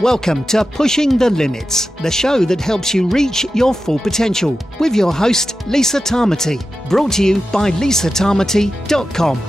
Welcome to Pushing the Limits, the show that helps you reach your full potential, with your host, Lisa Tamati. Brought to you by lisatamati.com.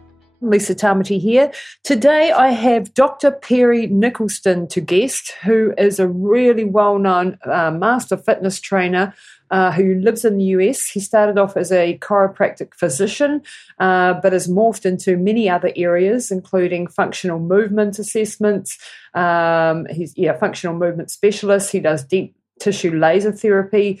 Lisa Tamati here. Today I have Dr. Perry Nickelston to guest, who is a really well known uh, master fitness trainer uh, who lives in the US. He started off as a chiropractic physician, uh, but has morphed into many other areas, including functional movement assessments. Um, he's yeah, functional movement specialist. He does deep tissue laser therapy.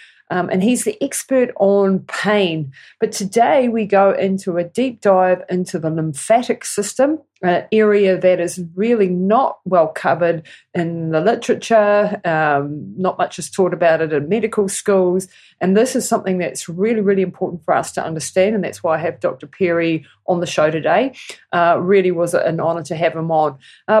Um, and he's the expert on pain. But today we go into a deep dive into the lymphatic system area that is really not well covered in the literature. Um, not much is taught about it in medical schools. And this is something that's really, really important for us to understand. And that's why I have Dr. Perry on the show today. Uh, really was an honour to have him on. Uh,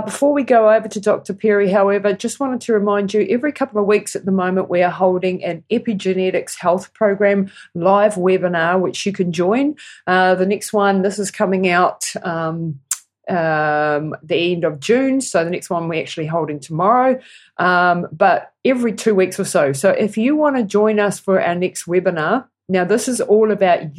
before we go over to Dr. Perry, however, just wanted to remind you every couple of weeks at the moment, we are holding an epigenetics health program live webinar, which you can join. Uh, the next one, this is coming out. Um, um, the end of June. So the next one we're actually holding tomorrow, um, but every two weeks or so. So if you want to join us for our next webinar, now this is all about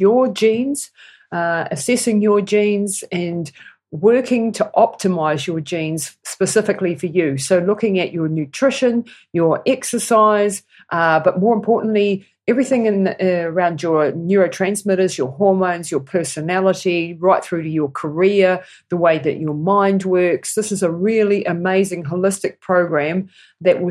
your genes, uh, assessing your genes and working to optimize your genes specifically for you. So looking at your nutrition, your exercise, uh, but more importantly, everything in, uh, around your neurotransmitters, your hormones, your personality, right through to your career, the way that your mind works. This is a really amazing holistic program that will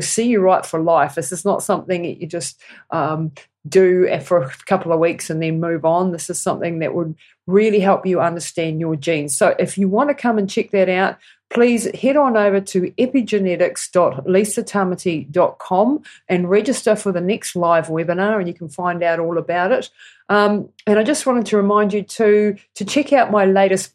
see you right for life. This is not something that you just um, do for a couple of weeks and then move on. This is something that would really help you understand your genes. So if you want to come and check that out, please head on over to epigenetics.lisatamati.com and register for the next live webinar and you can find out all about it. Um, and I just wanted to remind you to, to check out my latest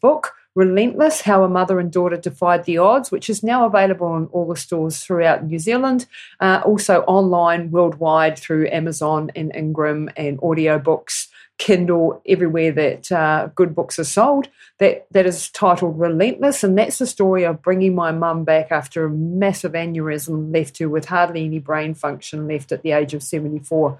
book, Relentless How a Mother and Daughter Defied the Odds, which is now available in all the stores throughout New Zealand, uh, also online worldwide through Amazon and Ingram and audiobooks. Kindle, everywhere that uh, good books are sold. That that is titled Relentless, and that's the story of bringing my mum back after a massive aneurysm left her with hardly any brain function left at the age of seventy four,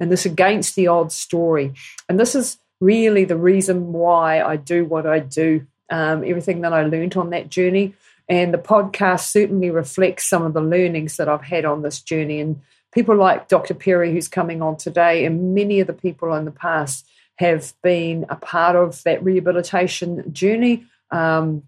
and this against the odds story. And this is really the reason why I do what I do. Um, everything that I learned on that journey, and the podcast certainly reflects some of the learnings that I've had on this journey and people like Dr. Perry, who's coming on today, and many of the people in the past have been a part of that rehabilitation journey um,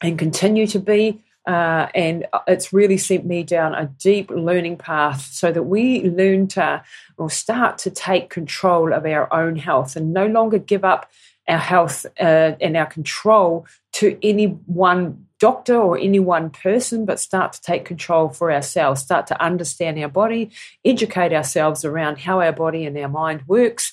and continue to be. Uh, and it's really sent me down a deep learning path so that we learn to or start to take control of our own health and no longer give up our health uh, and our control to any one doctor or any one person, but start to take control for ourselves, start to understand our body, educate ourselves around how our body and our mind works,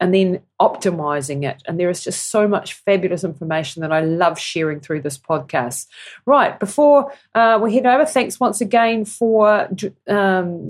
and then optimizing it. And there is just so much fabulous information that I love sharing through this podcast. Right, before uh, we head over, thanks once again for. Um,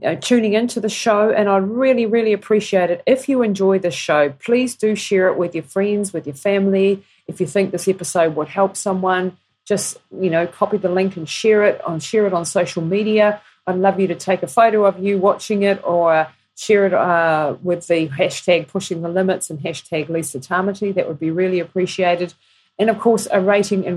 know, tuning into the show, and I'd really, really appreciate it. If you enjoy the show, please do share it with your friends, with your family. If you think this episode would help someone, just you know copy the link and share it on share it on social media. I'd love you to take a photo of you watching it or share it uh, with the hashtag pushing the limits and hashtag Lisa Tamati. That would be really appreciated. And of course, a rating and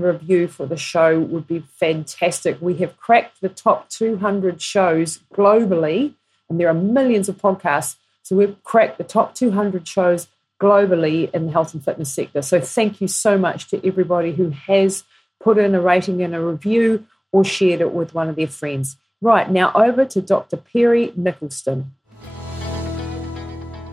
review for the show would be fantastic. We have cracked the top 200 shows globally, and there are millions of podcasts. So we've cracked the top 200 shows globally in the health and fitness sector. So thank you so much to everybody who has put in a rating and a review, or shared it with one of their friends. Right, now over to Dr. Perry Nickelston.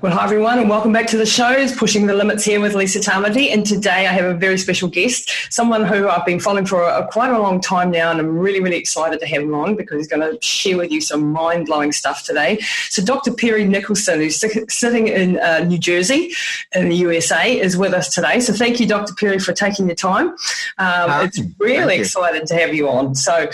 Well, hi everyone, and welcome back to the show. It's Pushing the Limits here with Lisa Tamati, and today I have a very special guest, someone who I've been following for a, quite a long time now, and I'm really, really excited to have him on because he's going to share with you some mind blowing stuff today. So, Dr. Perry Nickelston, who's sitting in uh, New Jersey in the USA, is with us today. So, thank you, Dr. Perry, for taking the time. Um, it's really excited to have you on. So,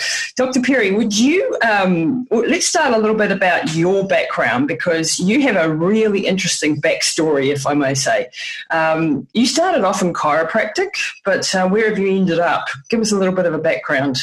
Dr. Perry, would you um, let's start a little bit about your background because you have a really really interesting backstory, if I may say. Um, you started off in chiropractic, but uh, where have you ended up? Give us a little bit of a background.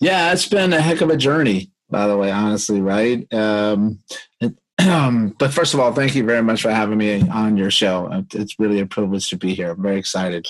Yeah, it's been a heck of a journey, by the way, honestly, right? Um, it, um, but first of all, thank you very much for having me on your show. It's really a privilege to be here. I'm very excited.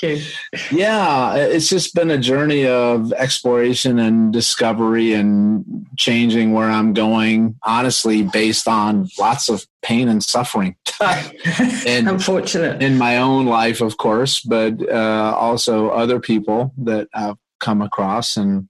Yeah, it's just been a journey of exploration and discovery and changing where I'm going, honestly, based on lots of pain and suffering. and Unfortunate. In my own life, of course, but uh, also other people that I've come across. And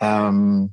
um,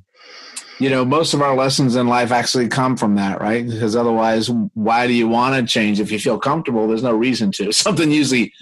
you know, most of our lessons in life actually come from that, right? Because otherwise, why do you want to change if you feel comfortable? There's no reason to. Something usually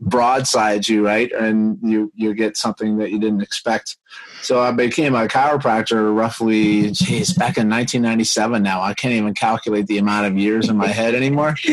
broadsides you, right? And you you get something that you didn't expect. So I became a chiropractor roughly, geez, back in 1997. Now I can't even calculate the amount of years in my head anymore.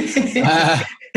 Uh,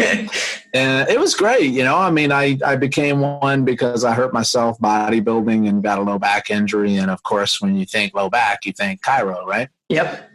and it was great. You know, I mean, I, I became one because I hurt myself bodybuilding and got a low back injury. And of course, when you think low back, you think chiro, right? Yep.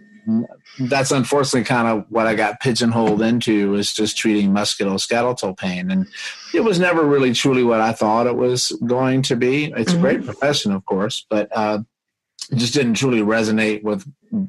That's unfortunately kind of what I got pigeonholed into was just treating musculoskeletal pain. And it was never really truly what I thought it was going to be. It's mm-hmm. a great profession, of course, but uh, it just didn't truly resonate with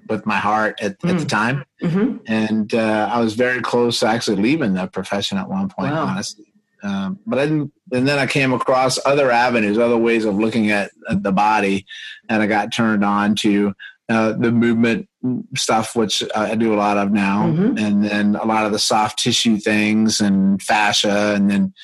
with my heart at, mm. at the mm. time. Mm-hmm. And uh, I was very close to actually leaving the profession at one point, wow. honestly. Um, but I didn't, and then I came across other avenues, other ways of looking at, at the body, and I got turned on to uh, the movement stuff, which I do a lot of now, mm-hmm. and then a lot of the soft tissue things and fascia, and then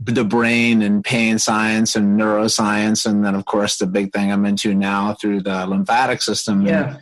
the brain and pain science and neuroscience, and then of course the big thing I'm into now through the lymphatic system. Yeah.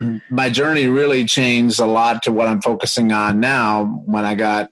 And my journey really changed a lot to what I'm focusing on now. When I got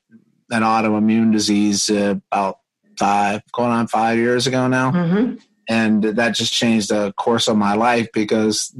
an autoimmune disease uh, about five, going on five years ago now, mm-hmm. and that just changed the course of my life because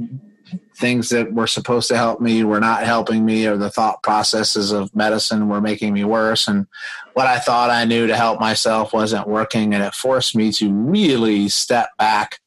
things that were supposed to help me were not helping me or the thought processes of medicine were making me worse and what i thought i knew to help myself wasn't working and it forced me to really step back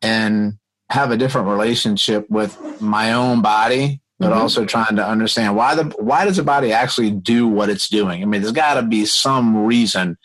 and have a different relationship with my own body but mm-hmm. also trying to understand why the why does the body actually do what it's doing i mean there's got to be some reason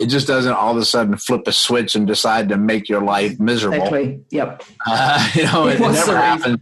it just doesn't all of a sudden flip a switch and decide to make your life miserable. Exactly. Yep. Uh, you know, it, it never happens.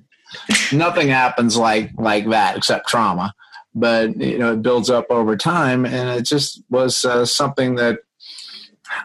Nothing happens like like that except trauma. But you know, it builds up over time, and it just was uh, something that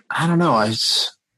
I don't know. I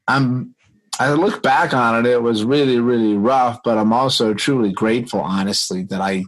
I'm I look back on it. It was really really rough, but I'm also truly grateful, honestly, that I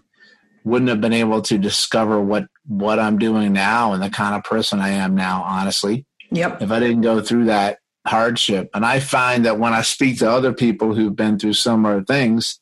wouldn't have been able to discover what what I'm doing now and the kind of person I am now. Honestly, Yep. If I didn't go through that hardship. And I find that when I speak to other people who've been through similar things,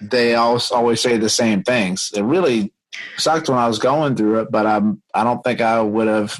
they always always say the same things. It really sucked when I was going through it, but I'm I don't think I would have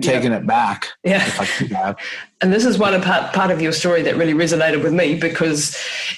taken it back. Yeah. And this is one part, part of your story that really resonated with me because,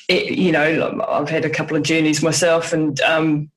it, you know, I've had a couple of journeys myself and um,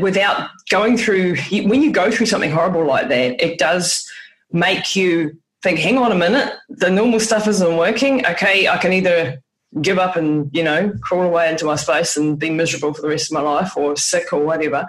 without going through, when you go through something horrible like that, it does make you think, hang on a minute, the normal stuff isn't working. Okay, I can either give up and you know crawl away into my space and be miserable for the rest of my life or sick or whatever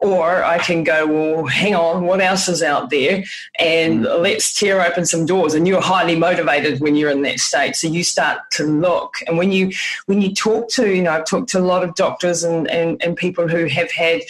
or i can go well hang on what else is out there and mm. let's tear open some doors and you're highly motivated when you're in that state so you start to look and when you when you talk to you know i've talked to a lot of doctors and and, and people who have had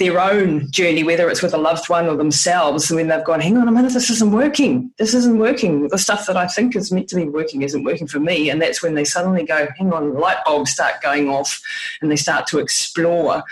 their own journey, whether it's with a loved one or themselves, when they've gone, hang on a minute, this isn't working. This isn't working. The stuff that I think is meant to be working isn't working for me. And that's when they suddenly go, hang on, light bulbs start going off and they start to explore.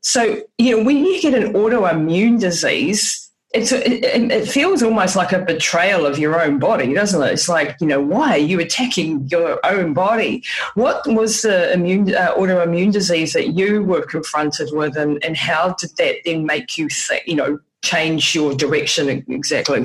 So, you know, when you get an autoimmune disease, it's it, it, feels almost like a betrayal of your own body, doesn't it? It's like you know why are you attacking your own body? What was the immune uh, autoimmune disease that you were confronted with, and, and how did that then make you think you know change your direction exactly?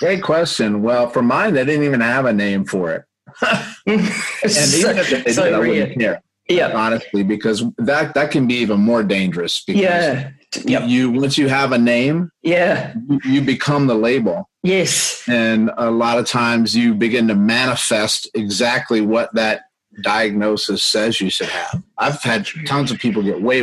Great question. Well, for mine, they didn't even have a name for it, and even if they did, I wouldn't care. Yeah, honestly, because that that can be even more dangerous. Because yeah, Yep. You once you have a name, yeah, you become the label. Yes. And a lot of times you begin to manifest exactly what that diagnosis says you should have. I've had tons of people get way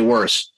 worse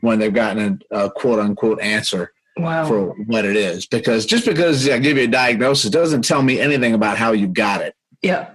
when they've gotten a, a quote unquote answer Wow. for what it is. Because just because I give you a diagnosis doesn't tell me anything about how you got it. Yeah.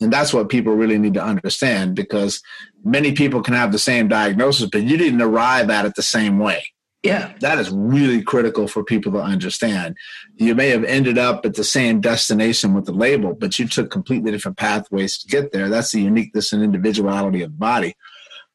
And that's what people really need to understand because many people can have the same diagnosis, but you didn't arrive at it the same way. Yeah. That is really critical for people to understand. You may have ended up at the same destination with the label, but you took completely different pathways to get there. That's the uniqueness and individuality of the body.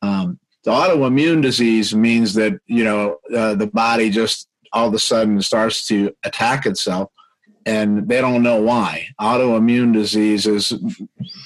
Um, the autoimmune disease means that you know uh, the body just all of a sudden starts to attack itself and they don't know why. Autoimmune disease is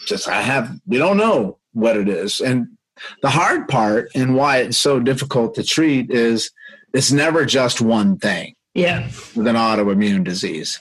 just i have we don't know what it is. And the hard part and why it's so difficult to treat is it's never just one thing Yeah. with an autoimmune disease.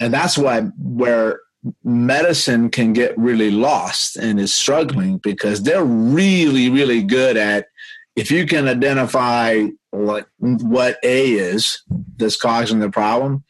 And that's why where medicine can get really lost and is struggling because they're really really good at if you can identify what what a is that's causing the problem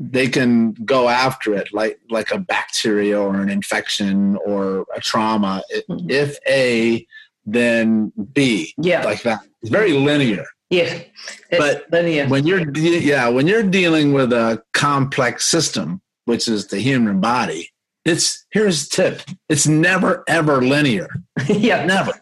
they can go after it like like a bacteria or an infection or a trauma mm-hmm. if a then b Yeah. like that it's very linear yeah. But linear. when you're de- yeah when you're dealing with a complex system which is the human body it's here's the tip it's never ever linear yeah. never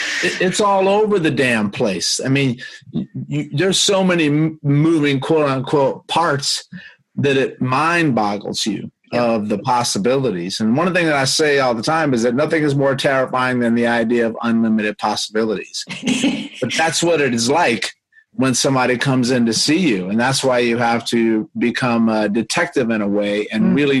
it's all over the damn place i mean you, there's so many moving quote unquote parts that it mind boggles you of the possibilities. And one of the things that i say all the time is that nothing is more terrifying than the idea of unlimited possibilities. But that's what it is like when somebody comes in to see you. And that's why you have to become a detective in a way and Mm. really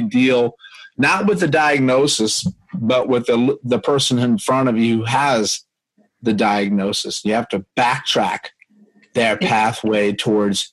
deal not with the diagnosis but with the the person in front of you who has the diagnosis. You have to backtrack their pathway towards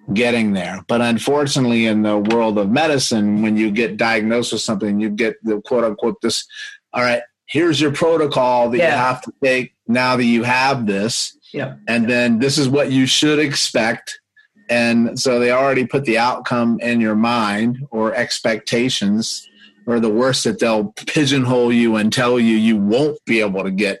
getting there. But unfortunately in the world of medicine when you get diagnosed with something you get the quote unquote this all right here's your protocol that you have to take now that you have this. Yeah. and then this is what you should expect. And so they already put the outcome in your mind or expectations or the worst that they'll pigeonhole you and tell you you won't be able to get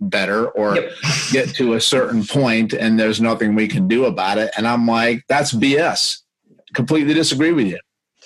better or Yep. get to a certain point and there's nothing we can do about it and i'm like that's bs completely disagree with you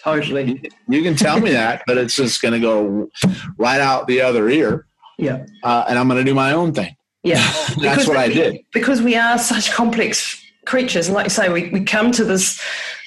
Totally. you can tell me that but it's just going to go right out the other ear Yeah. uh, and i'm going to do my own thing Yeah. that's Because what i we- did Because we are such complex creatures. And like you say, we, we come to this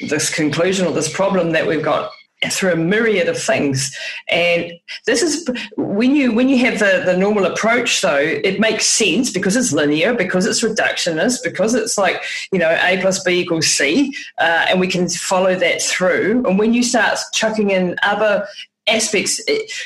this conclusion or this problem that we've got through a myriad of things. And this is when you when you have the, the normal approach though, it makes sense because it's linear, because it's reductionist, because it's like, you know, A plus B equals C, uh, and we can follow that through. And when you start chucking in other aspects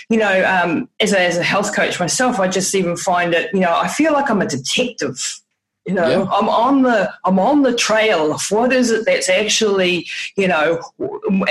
you know um, as, a, as a health coach myself i just even find it you know i feel like i'm a detective you know Yeah. i'm on the i'm on the trail of what is it that's actually you know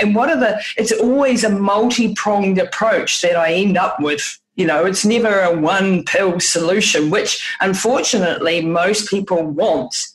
and what are the it's always a multi-pronged approach that i end up with you know it's never a one pill solution which unfortunately most people want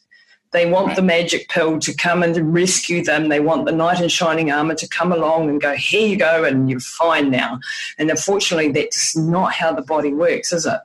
they want Right. the magic pill to come and rescue them. They want the knight in shining armor to come along and go, here you go, and you're fine now. And unfortunately, that's not how the body works, is it?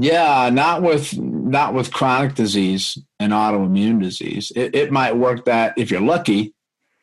Yeah, not with not with chronic disease and autoimmune disease. It, it might work that if you're lucky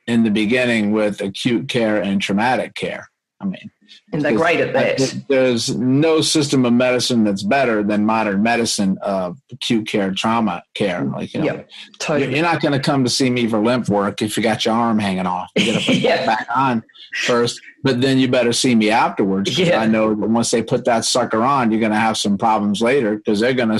in the beginning with acute care and traumatic care. I mean, And they're great at that. there's no system of medicine that's better than modern medicine of acute care, trauma care. Like you know, you're totally. you're not going to come to see me for lymph work if you got your arm hanging off. You got to put Yeah. that back on first, but then you better see me afterwards. Yeah. I know that once they put that sucker on, you're going to have some problems later because they're going to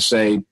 say,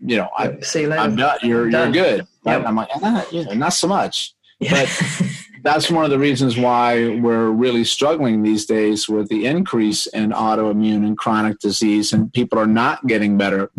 you know, I, See you later. I'm done. You're Done. you're good. Yep. I'm like, ah, yeah, not so much. Yeah. But that's one of the reasons why we're really struggling these days with the increase in autoimmune and chronic disease, and people are not getting better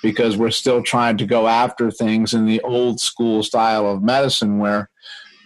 because we're still trying to go after things in the old school style of medicine where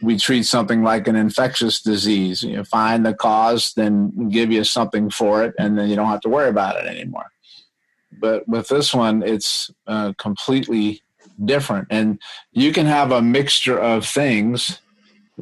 we treat something like an infectious disease. You find the cause, then give you something for it, and then you don't have to worry about it anymore. But with this one, it's uh, completely different, and you can have a mixture of things,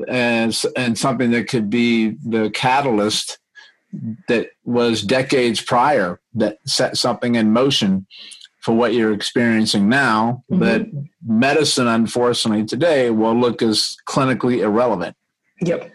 and and something that could be the catalyst that was decades prior that set something in motion for what you're experiencing now Mhm. that medicine, unfortunately, today will look as clinically irrelevant, Yep.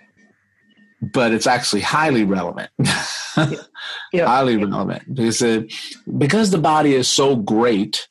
but it's actually highly relevant. Yep. highly relevant because it, because the body is so great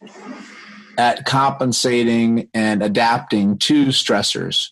at compensating and adapting to stressors.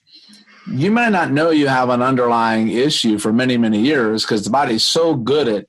You may not know you have an underlying issue for many, many years because the body is so good at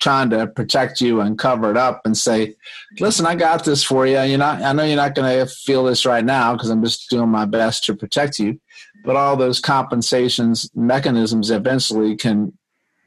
trying to protect you and cover it up and say, "Listen, I got this for you. You're not. I know you're not going to feel this right now because I'm just doing my best to protect you." But all those compensations mechanisms eventually can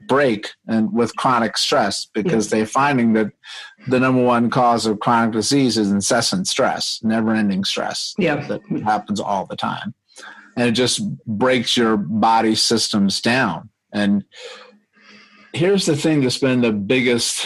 break and with chronic stress because they're finding that the number one cause of chronic disease is incessant stress, never-ending stress Yeah. that happens all the time. And it just breaks your body systems down. And here's the thing that's been the biggest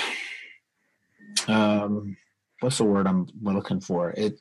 um what's the word I'm looking for? It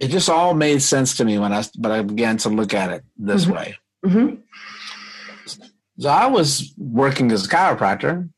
it just all made sense to me when I but I began to look at it this Mhm. way. hmm So I was working as a chiropractor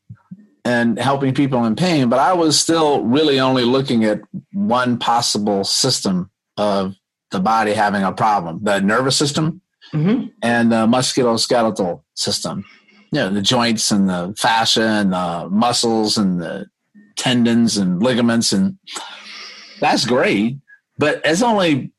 and helping people in pain, but I was still really only looking at one possible system of the body having a problem the nervous system hmm and the musculoskeletal system. You know, the joints and the fascia and the muscles and the tendons and ligaments. And that's great, but it's only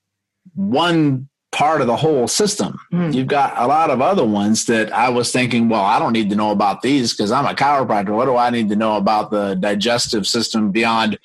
one part of the whole system. Mm. You've got a lot of other ones that I was thinking, well, I don't need to know about these because I'm a chiropractor. What do I need to know about the digestive system beyond,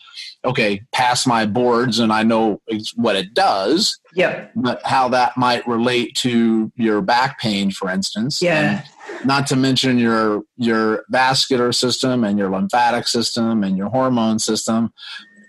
okay, pass my boards and I know it's what it does, Yep. but how that might relate to your back pain, for instance. Yeah. And not to mention your your vascular system and your lymphatic system and your hormone system.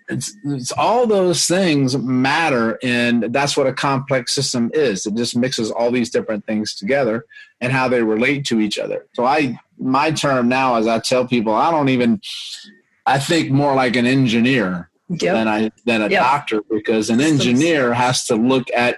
It's, it's all those things matter, and that's what a complex system is. It just mixes all these different things together and how they relate to each other. So I, my term now, as I tell people, I don't even. I think more like an engineer Yep. than I than a Yeah. doctor because an engineer has to look at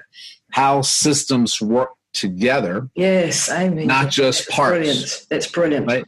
how systems work together Yes, I mean Not just That's parts. Brilliant. That's brilliant. Right.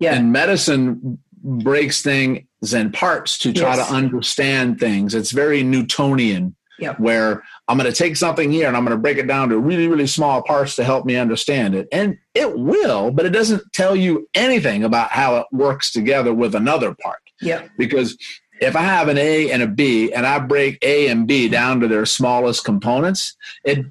Yeah. and medicine breaks things in parts to try Yes. to understand things it's very newtonian Yep. where i'm going to take something here and i'm going to break it down to really really small parts to help me understand it and it will but it doesn't tell you anything about how it works together with another part Yeah. because if I have an A and a B and I break A and B down to their smallest components, it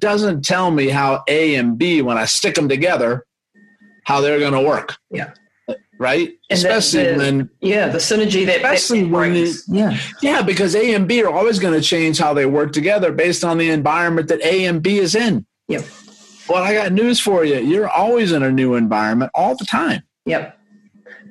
doesn't tell me how A and B, when I stick them together, how they're going to work. Yeah. Right? And Especially the- when, Yeah. The synergy that, that Especially when brings. yeah. yeah, because A and B are always going to change how they work together based on the environment that A and B is in. Yep. Well, I got news for you. You're always in a new environment all the time. Yep.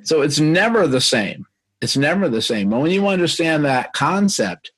So it's never the same. It's never the same. But when you understand that concept,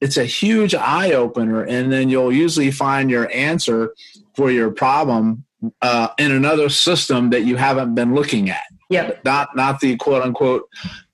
it's a huge eye opener, and then you'll usually find your answer for your problem uh, in another system that you haven't been looking at, Yep. not not the quote unquote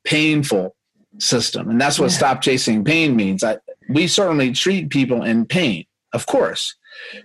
painful system. And that's what Yeah. stop chasing pain means. I, we certainly treat people in pain, of course.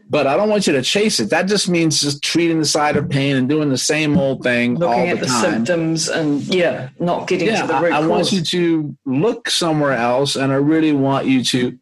But I don't want you to chase it. That just means just treating the side of pain and doing the same old thing all Looking the at the time symptoms and yeah, not getting yeah, to the root I, I want you to look somewhere else, and I really want you to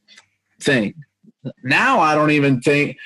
think. Now I don't even think.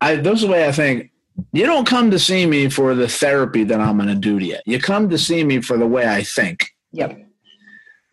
I this is the way I think. You don't come to see me for the therapy that I'm going to do to you. You come to see me for the way I think, Yep.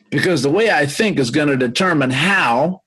because the way I think is going to determine how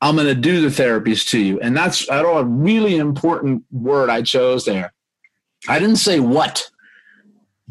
I'm going to do the therapies to you. And that's I don't a really important word I chose there. I didn't say what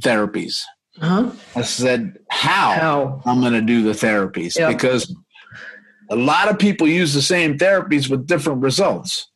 therapies. Huh? I said how. How? I'm going to do the therapies Yeah. because a lot of people use the same therapies with different results.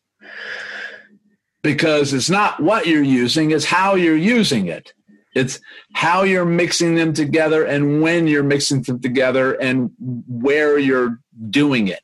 Because it's not what you're using, it's how you're using it. It's how you're mixing them together and when you're mixing them together and where you're doing it.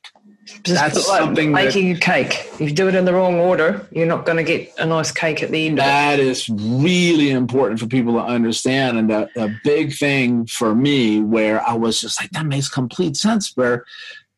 Just That's like something that- making a cake. If you do it in the wrong order, you're not going to get a nice cake at the end. That is really important for people to understand. And a, a big thing for me where I was just like, that makes complete sense. Where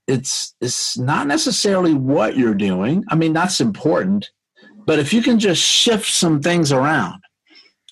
it's it's not necessarily what you're doing. I mean, that's important. But if you can just shift some things around.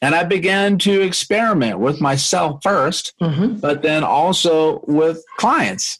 And I began to experiment with myself first, Mm-hmm. but then also with clients.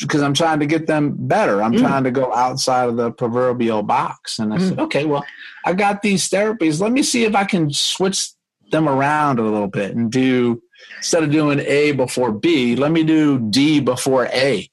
Because I'm trying to get them better. I'm mm. trying to go outside of the proverbial box. And I mm. said, okay, well, I got these therapies. Let me see if I can switch them around a little bit and do instead of doing A before B, let me do D before A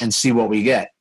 and see what we get.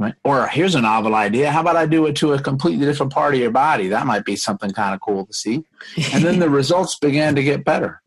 Right? Or here's a novel idea. How about I do it to a completely different part of your body? That might be something kind of cool to see. And then the results began to get better.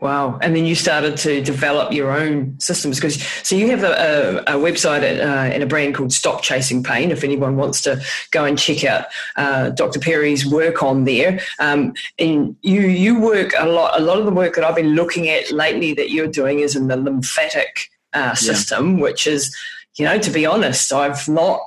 Wow. And then you started to develop your own systems because so you have a, a, a website at, uh, and a brand called Stop Chasing Pain. If anyone wants to go and check out uh, Dr. Perry's work on there, um, and you you work a lot. A lot of the work that I've been looking at lately that you're doing is in the lymphatic uh, system, yeah. which is you know, to be honest, I've not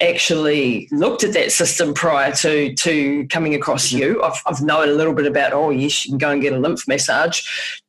actually looked at that system prior to to coming across mm-hmm. you. I've, I've known a little bit about, oh, yes, you can go and get a lymph massage.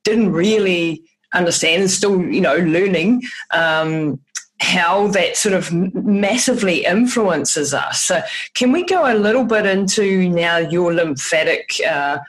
Didn't really understand and still, you know, learning um, how that sort of massively influences us. So, can we go a little bit into now your lymphatic uh,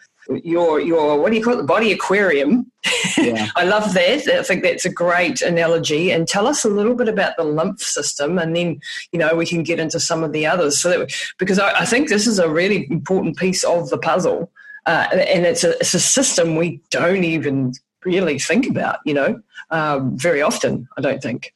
your your what do you call it? The body aquarium. Yeah. i love that. I think that's a great analogy. And tell us a little bit about the lymph system and then you know we can get into some of the others. So that because I, I think this is a really important piece of the puzzle. Uh, and it's a, it's a system we don't even really think about you know um, very often i don't think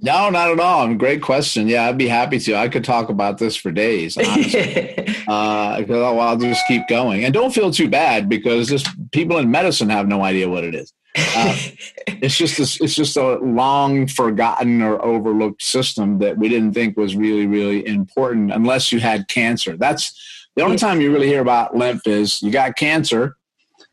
no, not at all. Great question. Yeah, I'd be happy to. I could talk about this for days. uh, well, I'll just keep going, and don't feel too bad because just people in medicine have no idea what it is. Uh, it's just a, it's just a long forgotten or overlooked system that we didn't think was really really important unless you had cancer. That's the only time you really hear about lymph is you got cancer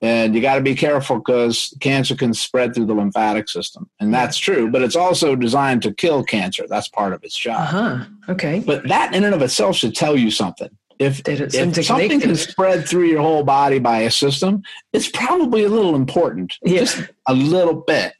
and you got to be careful because cancer can spread through the lymphatic system. And that's true, but it's also designed to kill cancer. That's part of its job. Uh-huh. Okay. But that in and of itself should tell you something. If, if something can spread through your whole body by a system, it's probably a little important, yeah. just a little bit.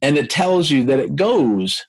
And it tells you that it goes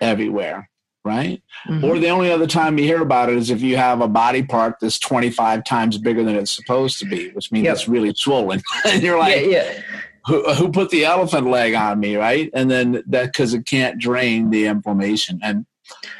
everywhere right? Mm-hmm. Or the only other time you hear about it is if you have a body part that's 25 times bigger than it's supposed to be, which means yep. it's really swollen. and you're like, yeah, yeah. Who, who put the elephant leg on me, right? And then that because it can't drain the inflammation. And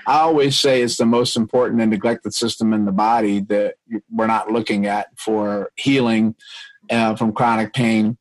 I always say it's the most important and neglected system in the body that we're not looking at for healing uh, from chronic pain,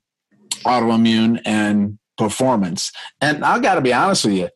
autoimmune, and performance. And I got to be honest with you,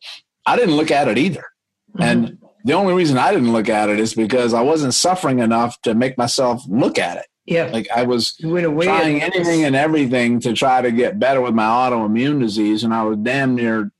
I didn't look at it either. Mm-hmm. And the only reason I didn't look at it is because I wasn't suffering enough to make myself look at it. Yeah. Like I was trying anything and everything to try to get better with my autoimmune disease, and I was damn near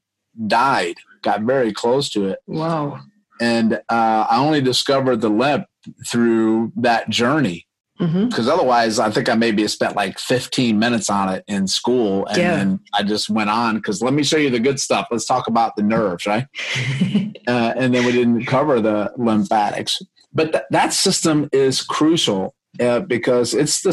died. Got very close to it. Wow. And uh, I only discovered the lymph through that journey because mm-hmm. otherwise i think i maybe spent like 15 minutes on it in school and yeah. then i just went on because let me show you the good stuff. Let's talk about the nerves right? Uh, and then we didn't cover the lymphatics. But th- that system is crucial uh, because it's the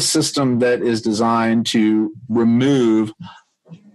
system that is designed to remove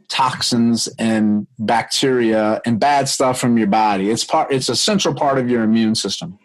toxins and bacteria and bad stuff from your body. It's part it's a central part of your immune system.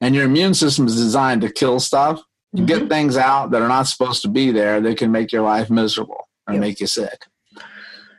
And your immune system is designed to kill stuff you mm-hmm. get things out that are not supposed to be there that can make your life miserable or yep. make you sick.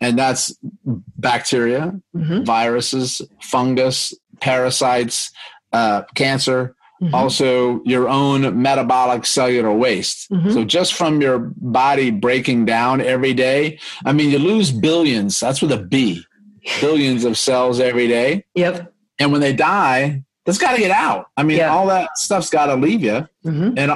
And that's bacteria, mm-hmm. viruses, fungus, parasites, uh, cancer, mm-hmm. also your own metabolic cellular waste. Mm-hmm. So just from your body breaking down every day, I mean, you lose billions. That's with a B, billions of cells every day. Yep. And when they die, that's got to get out. I mean, yeah. all that stuff's got to leave you. Mm-hmm. And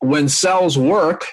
when cells work,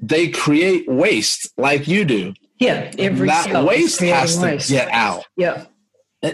they create waste like you do. Yeah, every cell. that waste has waste. to get out. Yeah.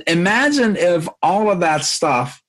Imagine if all of that stuff,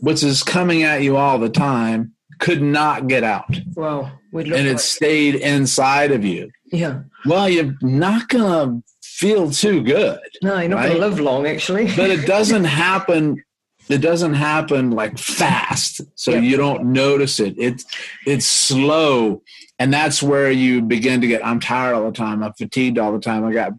which is coming at you all the time, could not get out. Wow. And it like. stayed inside of you. Yeah. Well, you're not gonna feel too good. No, you're not right? gonna live long actually. but it doesn't happen it doesn't happen like fast so you don't notice it. It's it's slow and that's where you begin to get i'm tired all the time. I'm fatigued all the time. I got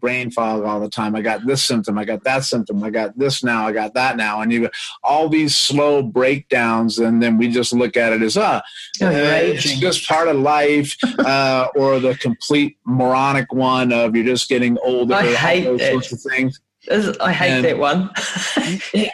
brain fog all the time. I got this symptom. I got that symptom. I got this now. I got that now. And you all these slow breakdowns and then we just look at it as ah uh, it's just part of life uh, or the complete moronic one of you're just getting older. I hate those it. sorts of things I hate And- that one.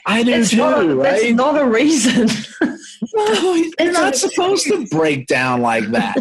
I do It's too, not a, right? That's not a reason. No, you're not supposed to break down like that.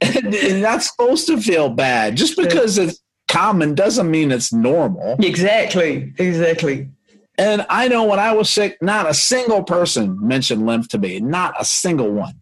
and you're not supposed to feel bad. Just because it's common doesn't mean it's normal. exactly. Exactly. And I know when I was sick, not a single person mentioned lymph to me, not a single one.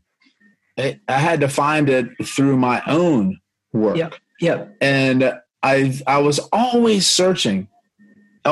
I had to find it through my own work. Yep. Yep. and I I was always searching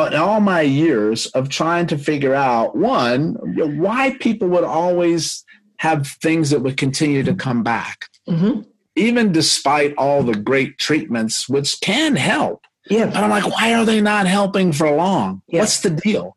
in all my years of trying to figure out one why people would always have things that would continue to come back hmm even despite all the great treatments which can help. Yeah. but i'm like why are they not helping for long? Yeah. what's the deal?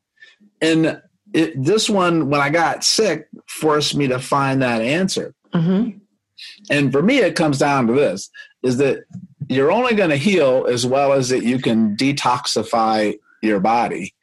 And it, this one when i got sick forced me to find that answer. Hmm and for me, it comes down to this is that you're only going to heal as well as that you can detoxify your body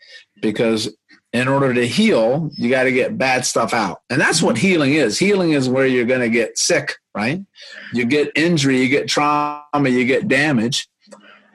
because in order to heal, you got to get bad stuff out. And that's what mm-hmm. healing is. Healing is where you're going to get sick, right? You get injury, you get trauma, you get damage.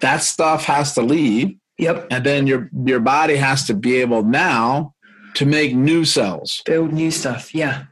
That stuff has to leave. Yep. And then your your body has to be able now to make new cells. Build new stuff. Yeah.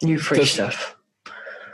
New fresh stuff.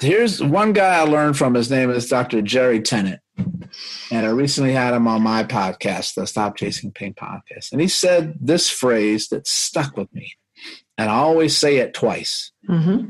Here's one guy I learned from. His name is Dr. Jerry Tennant. And I recently had him on my podcast, the Stop Chasing Pain podcast. And he said this phrase that stuck with me. And I always say it twice. hmm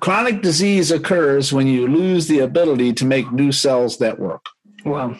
chronic disease occurs when you lose the ability to make new cells that work. Wow.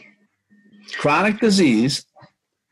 Chronic disease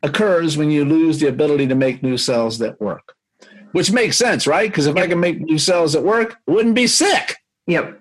occurs when you lose the ability to make new cells that work, which makes sense, right? Because if I can make new cells that work, I wouldn't be sick. Yep.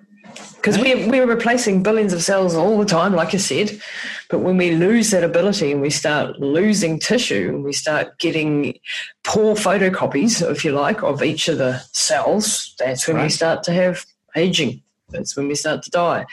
Because we're, we're replacing billions of cells all the time, like I said. But when we lose that ability and we start losing tissue and we start getting poor photocopies, if you like, of each of the cells, that's when we start to have aging. That's when we start to die.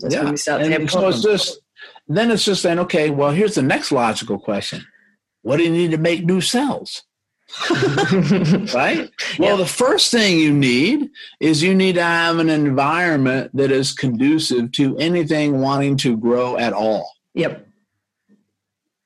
That's when we start to have And so problems. it's just then it's just saying, okay, well, here's the next logical question. What do you need to make new cells? right? Well, the first thing you need is you need to have an environment that is conducive to anything wanting to grow at all. yep.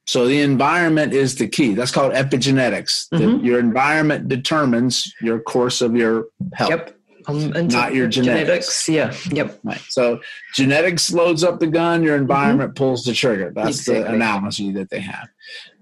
So the environment is the key. That's called epigenetics. That Mhm. your environment determines your course of your health. Yep. Um, into Not your genetics. Yeah. Yep. Right. So genetics loads up the gun, your environment pulls the trigger. That's the analogy that they have.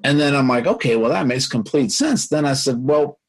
And then I'm like, okay, well, that makes complete sense. Then I said, well,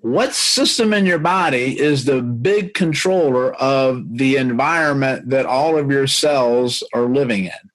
what system in your body is the big controller of the environment that all of your cells are living in?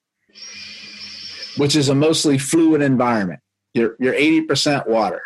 Which is a mostly fluid environment. You're, you're 80% water.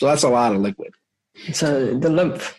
So that's a lot of liquid. So the lymph.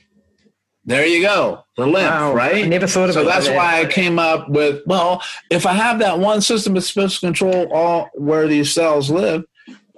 There you go. The lymph, Wow. right? I never thought of so it. like that's that. why I came up with well, if I have that one system that's supposed to control all where these cells live,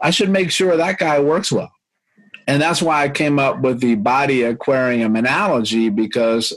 I should make sure that guy works well. And that's why I came up with the body aquarium analogy because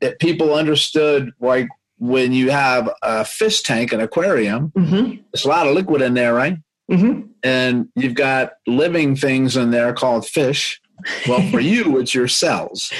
it, people understood like when you have a fish tank, an aquarium, Mm-hmm. there's a lot of liquid in there, right? Mm-hmm. And you've got living things in there called fish. Well, for you, it's your cells.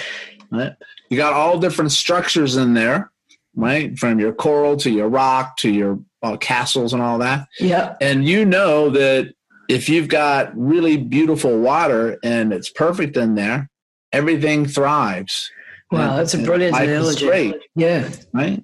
Right? You got all different structures in there, right? From your coral to your rock to your uh, castles and all that. Yeah. And you know that if you've got really beautiful water and it's perfect in there, everything thrives. Wow, that's a brilliant analogy. Great, Yeah. right?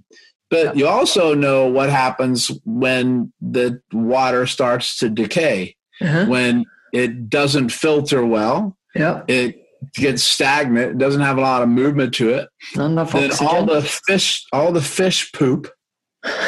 But you also know what happens when the water starts to decay, Uh-huh. when it doesn't filter well, Yeah. it gets stagnant, it doesn't have a lot of movement to it. Not enough then oxygen. all the fish, all the fish poop,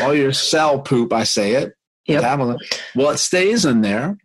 all your cell poop, I say it. Yep. Well, it stays in there,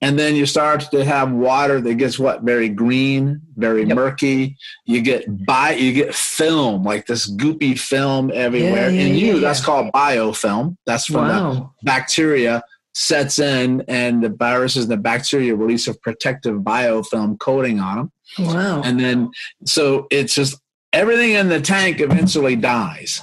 and then you start to have water that gets what very green, very Yep. murky. You get bi, you get film like this goopy film everywhere. Yeah, yeah, in you, yeah, that's called biofilm. That's from the wow. bacteria sets in, and the viruses and the bacteria release a protective biofilm coating on them. Wow. And then, so it's just everything in the tank eventually dies,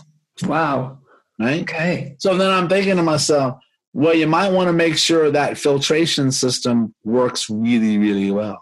wow. right? Okay. So then I'm thinking to myself, well, you might want to make sure that filtration system works really, really well.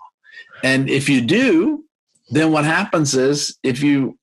And if you do, then what happens is if you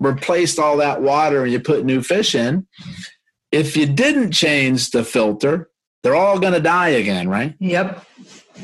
replaced all that water and you put new fish in, if you didn't change the filter, they're all going to die again, right? Yep.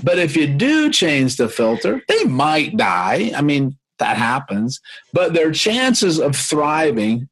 But if you do change the filter, they might die. I mean, that happens, but their chances of thriving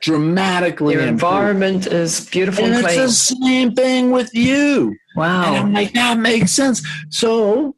dramatically Your improve. environment is beautiful and, And it's the same thing with you. wow. And I'm like, that makes sense. So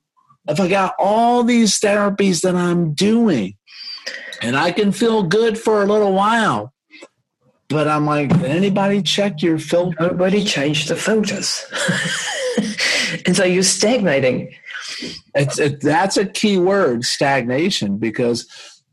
if I got all these therapies that I'm doing and I can feel good for a little while, but I'm like, anybody check your filter? Nobody changed the filters. and so you're stagnating. It's, it, that's a key word, stagnation, because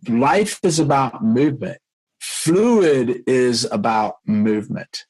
life is about movement. Fluid is about movement.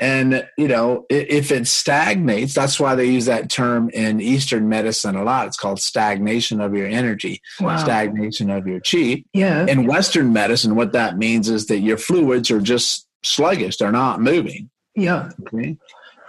And, you know, if it stagnates, that's why they use that term in Eastern medicine a lot. It's called stagnation of your energy, Wow. stagnation of your chi. Yeah. In Western medicine, what that means is that your fluids are just sluggish, they're not moving. Yeah. Okay.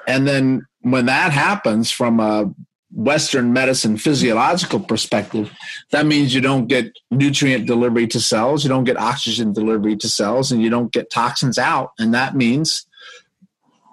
And then when that happens from a Western medicine physiological perspective, that means you don't get nutrient delivery to cells, you don't get oxygen delivery to cells, and you don't get toxins out. And that means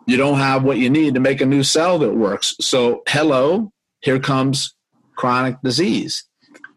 you don't have what you need to make a new cell that works. So, hello, here comes chronic disease.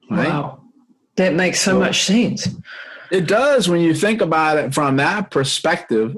Right? Wow. That makes so So- much sense. It does when you think about it from that perspective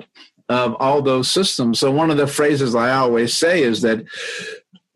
of all those systems. So, one of the phrases I always say is that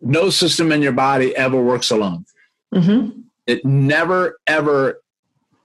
no system in your body ever works alone. hmm It never, ever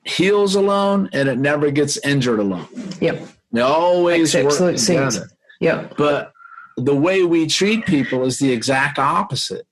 heals alone and it never gets injured alone. Yep. They always Makes work together. sense. Yep. But the way we treat people is the exact opposite.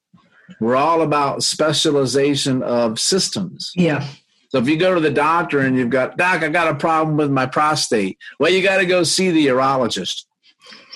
We're all about specialization of systems. Yeah. So if you go to the doctor and you've got, Doc, I got a problem with my prostate. Well, you got to go see the urologist.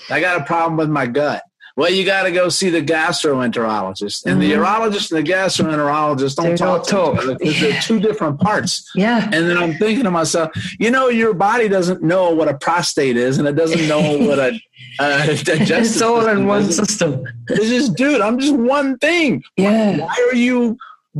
I got a problem with my gut. Well, you got to go see the gastroenterologist. And the Mhm. urologist and the gastroenterologist don't They talk, don't talk. to each other they're two different parts. Yeah. And then I'm thinking to myself, you know, your body doesn't know what a prostate is, and it doesn't know what a uh, digestive. It's all in system one is. system. It's just, dude, I'm just one thing Yeah. why are you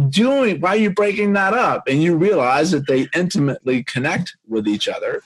doing why are you breaking that up and you realize that they intimately connect with each other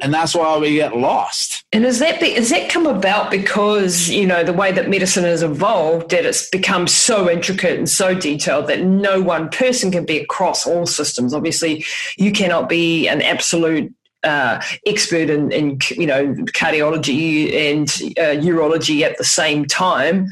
and that's why we get lost And is that be, is that come about because you know the way that medicine has evolved that it's become so intricate and so detailed that no one person can be across all systems. Obviously, you cannot be an absolute uh, expert in, in you know cardiology and uh, urology at the same time.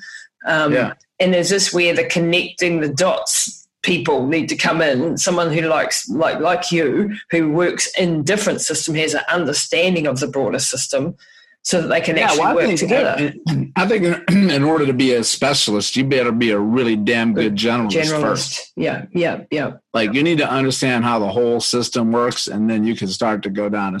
Um, Yeah. And is this where the connecting the dots people need to come in? Someone who likes like like you, who works in different system, has an understanding of the broader system, so that they can actually well, work think, together. I think in, order to be a specialist you better be a really damn good generalist, Generalist, first. yeah, yeah, yeah, like you need to understand how the whole system works and then you can start to go down a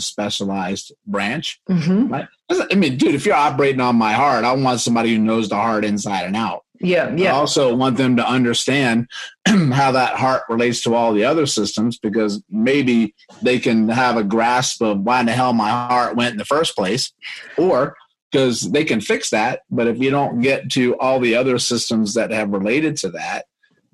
specialized branch hmm right? I mean dude if you're operating on my heart i want somebody who knows the heart inside and out yeah, yeah. I also want them to understand how that heart relates to all the other systems because maybe they can have a grasp of why in the hell my heart went in the first place, or because they can fix that. But if you don't get to all the other systems that have related to that,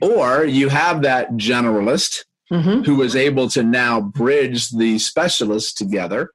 or you have that generalist hmm who is able to now bridge the specialists together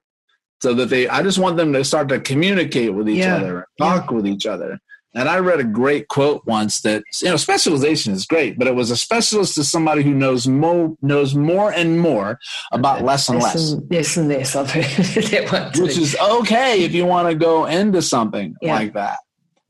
so that they i just want them to start to communicate with each Yeah. other talk with each other and i read a great quote once that you know specialization is great but it was a specialist is somebody who knows more knows more and more about less and less less and less. I've heard that one too. which is okay if you want to go into something Yeah. like that.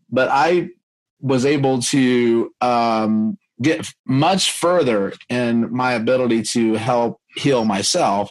But I was able to um, get much further in my ability to help heal myself.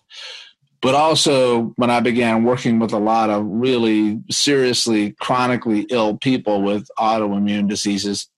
But also, when I began working with a lot of really seriously chronically ill people with autoimmune diseases,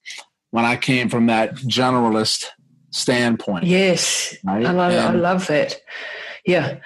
when I came from that generalist standpoint, yes, right? I love, I love that. Yeah,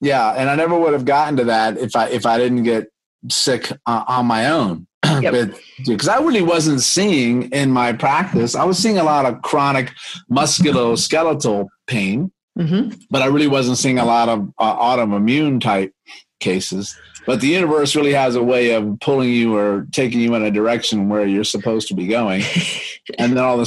yeah, and I never would have gotten to that if I if I didn't get sick uh, on my own. Yep. Because I really wasn't seeing in my practice, I was seeing a lot of chronic musculoskeletal pain, hmm but I really wasn't seeing a lot of uh, autoimmune type cases. But the universe really has a way of pulling you or taking you in a direction where you're supposed to be going. and then all of a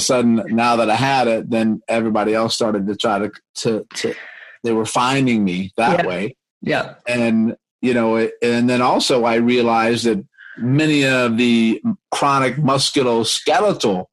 sudden, now that I had it, then everybody else started to try to to, to they were finding me that Yeah. way yeah, and you know it, and then also i realized that many of the chronic musculoskeletal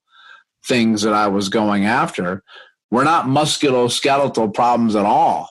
things that I was going after were not musculoskeletal problems at all.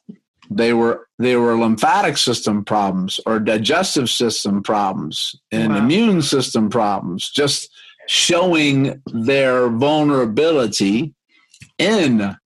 They were they were lymphatic system problems or digestive system problems and wow. immune system problems, just showing their vulnerability in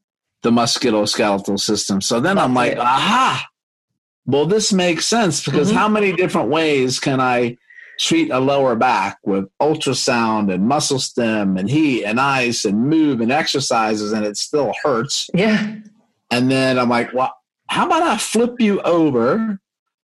the musculoskeletal system. So then I'm like, aha, well, this makes sense because mm-hmm. how many different ways can I treat a lower back with ultrasound and muscle stim and heat and ice and move and exercises and it still hurts? Yeah. And then I'm like, well, how about I flip you over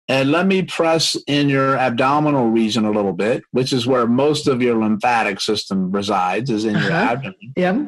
and let me press in your abdominal region a little bit, which is where most of your lymphatic system resides, is in uh-huh. your abdomen. Yeah.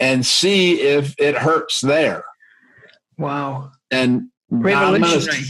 And see if it hurts there. Wow. And revolutionary.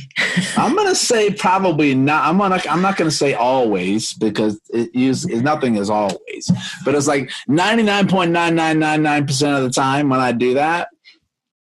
I'm gonna say probably not. I'm gonna I'm not gonna say always because it is nothing is always, but it's like 99.9999 percent of the time when I do that,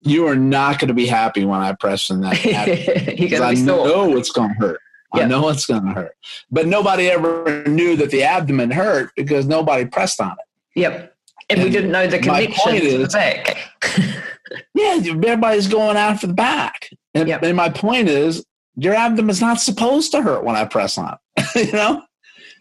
you are not going to be happy when I press in that. You're I know it's going to hurt. Yep. I know it's going to hurt. But nobody ever knew that the abdomen hurt because nobody pressed on it. Yep. And, and we didn't know the connection to the back. yeah, everybody's going after the back. And, yep. and my point is, your abdomen is not supposed to hurt when I press on you know?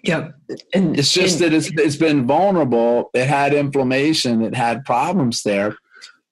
Yeah. And it's just and, that it's, it's been vulnerable. It had inflammation. It had problems there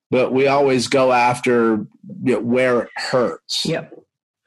but we always go after you know, where it hurts. Yep.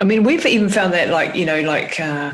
I mean, we've even found that, like, you know, like uh,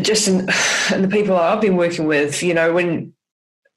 just in, in, the people I've been working with, you know, when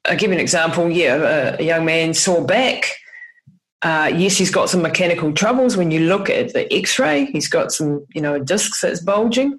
I give you an example, yeah, a, a young man sore back. Uh, yes, he's got some mechanical troubles. When you look at the X-ray, he's got some, you know, discs that's bulging.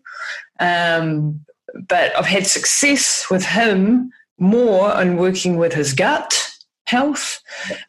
Um, but I've had success with him more on working with his gut health,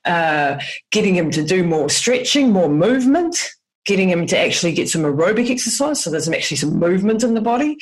uh, getting him to do more stretching, more movement, getting him to actually get some aerobic exercise, so there's actually some movement in the body,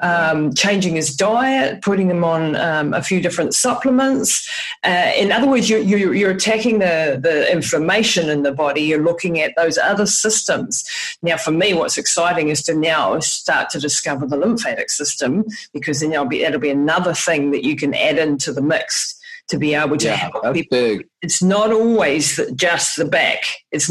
um, changing his diet, putting him on um, a few different supplements. Uh, in other words, you're, you're, you're, attacking the, the inflammation in the body, you're looking at those other systems. Now, for me, what's exciting is to now start to discover the lymphatic system because then that'll be, that'll be another thing that you can add into the mix to be able to yeah, help people. Big. It's not always just the back. It's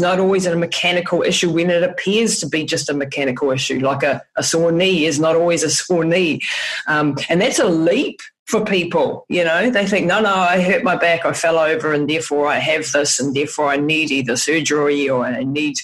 not always a mechanical issue when it appears to be just a mechanical issue, like a, a sore knee is not always a sore knee. Um, and that's a leap for people. You know, they think, no, no, I hurt my back, I fell over, and therefore I have this, and therefore I need either surgery or I need,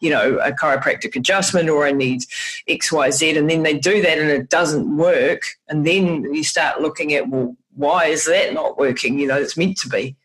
you know, a chiropractic adjustment or I need X, Y, Z. And then they do that and it doesn't work. And then you start looking at, well, why is that not working? You know, it's meant to be.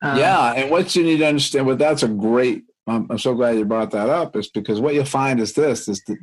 Um, yeah, and what you need to understand, well, that's a great. I'm, I'm, so glad you brought that up. Is because what you'll find is this: is that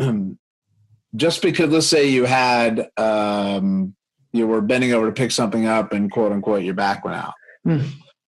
um, just because let's say you had um, you were bending over to pick something up and quote unquote your back went out. Mm.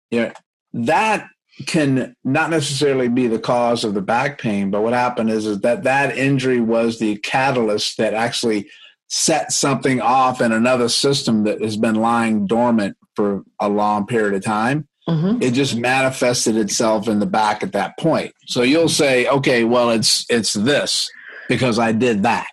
Yeah, that can not necessarily be the cause of the back pain, but what happened is is that that injury was the catalyst that actually set something off in another system that has been lying dormant for a long period of time. Mm-hmm. It just manifested itself in the back at that point. So you'll say, okay, well, it's it's this because I did that,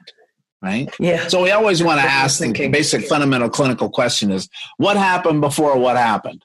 right? Yeah. So we always want to ask the basic fundamental clinical question: is what happened before what happened?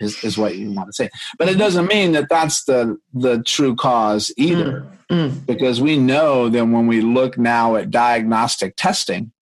Is, is what you want to say, but it doesn't mean that that's the the true cause either. Mm. Mm. Because we know that when we look now at diagnostic testing,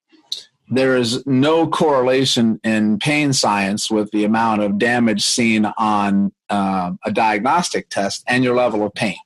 there is no correlation in pain science with the amount of damage seen on uh, a diagnostic test and your level of pain.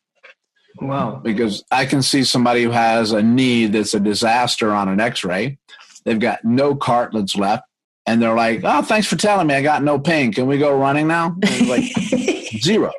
Wow. Because I can see somebody who has a knee that's a disaster on an x ray, they've got no cartilage left, and they're like, oh, thanks for telling me I got no pain. Can we go running now? like, zero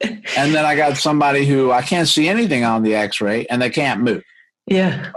and then I got somebody who I can't see anything on the X-ray, and they can't move. Yeah.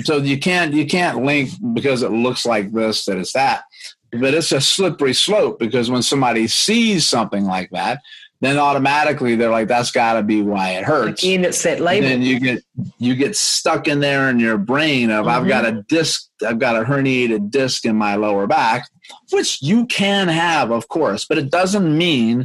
So you can't you can't link because it looks like this that it's that, but it's a slippery slope because when somebody sees something like that, then automatically they're like, "That's got to be why it hurts." Again, it's that label. And then you get you get stuck in there in your brain of, mm-hmm. "I've got a mm-hmm. disc, I've got a herniated disc in my lower back," which you can have, of course, but it doesn't mean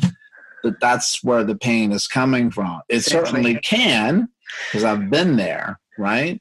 that that's where the pain is coming from. It certainly can, because I've been there, right?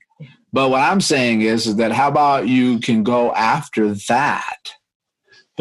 But what I'm saying is, is that how about you can go after that,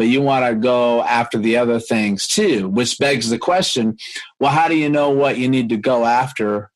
but you want to go after the other things too, which begs the question well, how do you know what you need to go after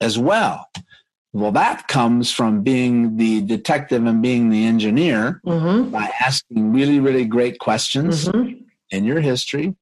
as well? Well, that comes from being the detective and being the engineer Mm-hmm. by asking really, really great questions Mm-hmm. in your history.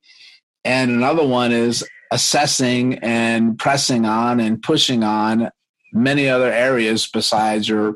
And another one is assessing and pressing on and pushing on many other areas besides your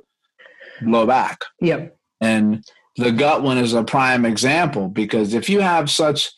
low back. Yep. And the gut one is a prime example because if you have such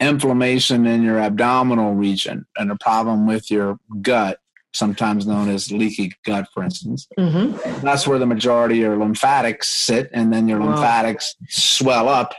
inflammation in your abdominal region and a problem with your gut, sometimes known as leaky gut, for instance, Mm-hmm. that's where the majority of your lymphatics sit, and then your Wow. lymphatics swell up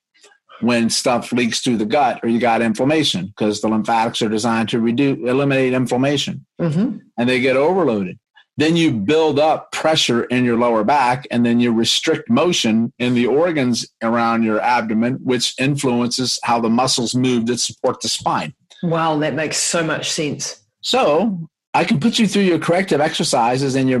when stuff leaks through the gut or you got inflammation because the lymphatics are designed to reduce eliminate inflammation Mm-hmm. and they get overloaded then you build up pressure in your lower back and then you restrict motion in the organs around your abdomen which influences how the muscles move that support the spine Wow, that makes so much sense. so I can put you through your corrective exercises and your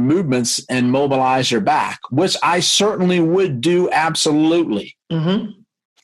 movements and mobilize your back, which I certainly would do absolutely Mm-hmm.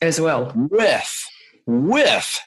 As well. with with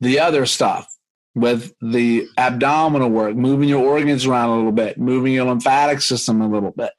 the other stuff, with the abdominal work, moving your organs around a little bit, moving your lymphatic system a little bit.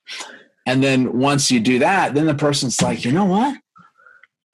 And then once you do that, then the person's like, you know what?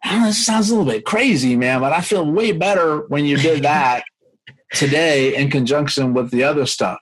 Know, this sounds a little bit crazy, man, but I feel way better when you did that today in conjunction with the other stuff.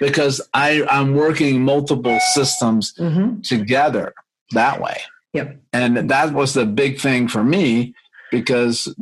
Because I, I'm working multiple systems Mm-hmm. together that way. Yep. And that was the big thing for me because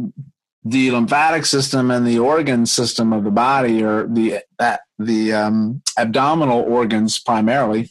the lymphatic system and the organ system of the body or the that the um, abdominal organs primarily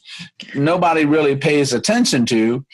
nobody really pays attention to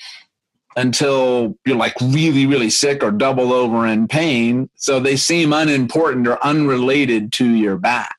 until you're like really really sick or double over in pain so they seem unimportant or unrelated to your back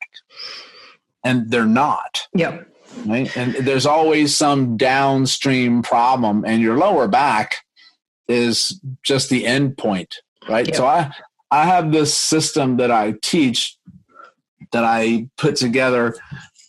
and they're not Yep. right? And there's always some downstream problem, and your lower back is just the end point, right? Yeah. So I I have this system that I teach that I put together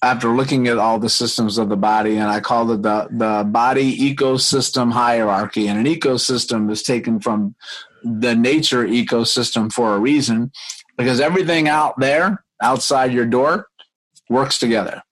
after looking at all the systems of the body, and I call it the the body ecosystem hierarchy. And an ecosystem is taken from the nature ecosystem for a reason, because everything out there outside your door works together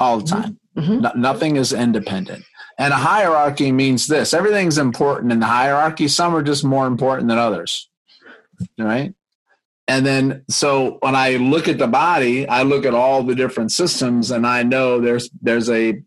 all the time. Mhm. No- nothing is independent. And a hierarchy means this everything's important in the hierarchy. Some are just more important than others. Right? And then, so when I look at the body, I look at all the different systems and I know there's, there's a,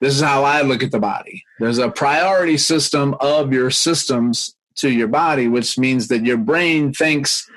this is how I look at the body. There's a priority system of your systems to your body, which means that your brain thinks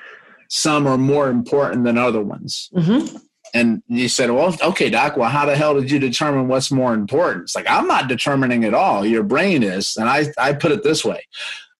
some are more important than other ones. Mm-hmm. And you said, well, okay, doc, well, how the hell did you determine what's more important? It's like, I'm not determining at all. Your brain is. And I, I put it this way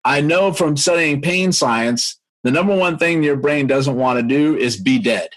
I know from studying pain science, the number one thing your brain doesn't want to do is be dead.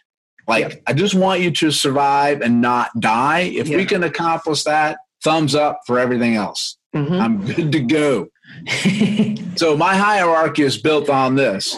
Like, Yep. I just want you to survive and not die. If we can accomplish that, thumbs up for everything else. Mm-hmm. I'm good to go. So my hierarchy is built on this.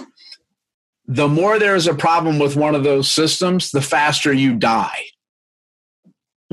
The more there's a problem with one of those systems, the faster you die.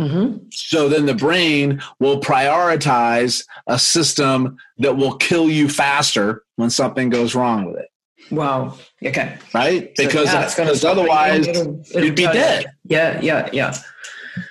mm-hmm. So then the brain will prioritize a system that will kill you faster when something goes wrong with it, Wow. Okay. right? So, Because, yeah, it's gonna because stop it. otherwise It'll- it'll you'd be dead. Yeah. Yeah. Yeah.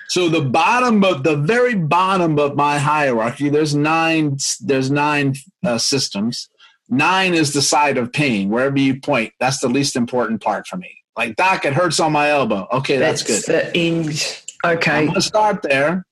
So the bottom of the very bottom of my hierarchy, there's nine. There's nine uh, systems. Nine is the side of pain. Wherever you point, that's the least important part for me. Like doc, it hurts on my elbow. Okay, that's, good. the end. Okay. I'm gonna start there,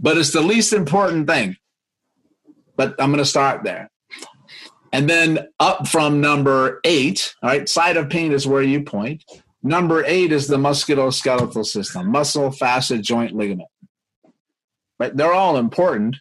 but it's the least important thing. But I'm gonna start there. And then up from number eight, all right, side of pain is where you point. Number eight is the musculoskeletal system, muscle, facet, joint, ligament. Right? They're all important,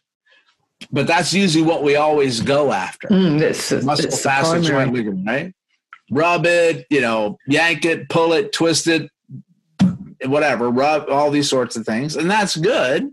but that's usually what we always go after Mm, that's, that's, muscle the facet joint ligament, right? Rub it, you know, yank it, pull it, twist it, whatever, rub all these sorts of things. And that's good,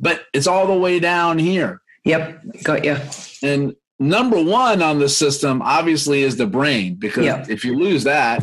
but it's all the way down here. Yep. Got you. And number one on the system obviously is the brain, because Yeah. if you lose that,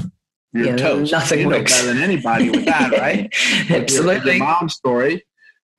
you're Yeah, toast. nothing you works. better than anybody with that, right? Absolutely. Your mom's story.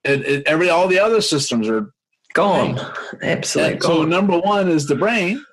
it, it, every all the other systems are gone. Absolutely and So number one is the brain,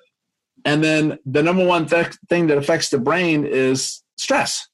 and then the number one th- thing that affects the brain is stress.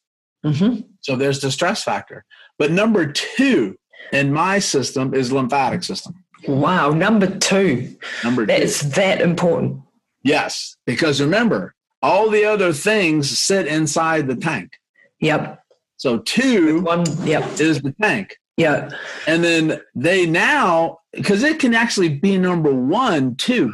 Mm-hmm. So there's the stress factor. But number two in my system is lymphatic system. Wow, number two. Number that two. is that important. Yes, because remember, all the other things sit inside the tank. Yep. So two one yep. is the tank. Yeah. And then they now, because it can actually be number one too,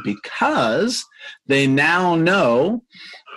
because they now know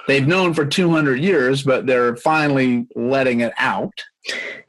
they've known for 200 years, but they're finally letting it out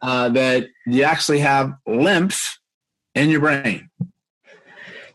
uh, that you actually have lymph in your brain.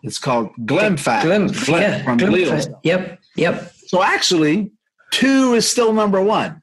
It's called glymphat. Glymph, yeah. from glymph. Yep, yep. So actually, two is still number one.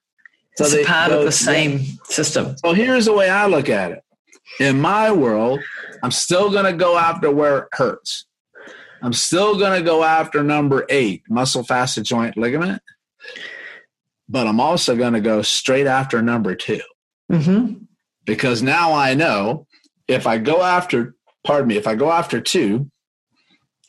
So it's they, part so, of the same system. So here's the way I look at it. In my world, I'm still going to go after where it hurts. I'm still going to go after number eight, muscle facet joint ligament. But I'm also going to go straight after number 2 mm-hmm. Because now I know if I go after, pardon me, if I go after two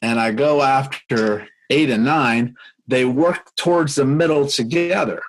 and I go after eight and nine, they work towards the middle together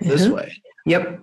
mm-hmm. this way. Yep.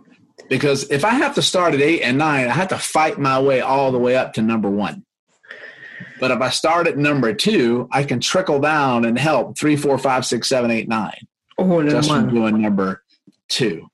Because if I have to start at eight and nine, I have to fight my way all the way up to number one. But if I start at number two, I can trickle down and help three, four, five, six, seven, eight, nine. In just one. from doing number two.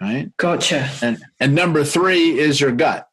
Right? Gotcha. And and number three is your gut.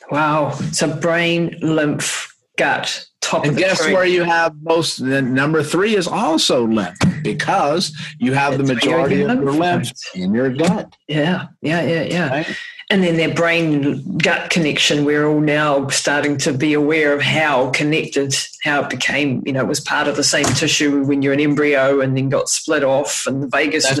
Wow. So brain, lymph, gut. Top and guess where you have most number three is also lymph because you have the majority of your lymph in your gut. Yeah, yeah, yeah, yeah. Right? And then their brain gut connection, we're all now starting to be aware of how connected, how it became, you know, it was part of the same tissue when you're an embryo and then got split off and the vagus That's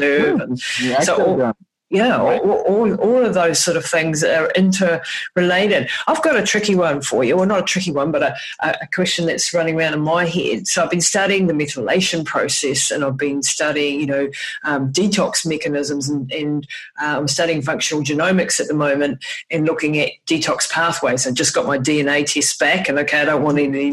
nerve. And so all, yeah, all, all, all, of those sort of things are interrelated. I've got a tricky one for you, or not a tricky one, but a, a, question that's running around in my head. So I've been studying the methylation process, and I've been studying, you know, um, detox mechanisms, and, and uh, I'm studying functional genomics at the moment and looking at detox pathways. I just got my DNA test back, and okay, I don't want any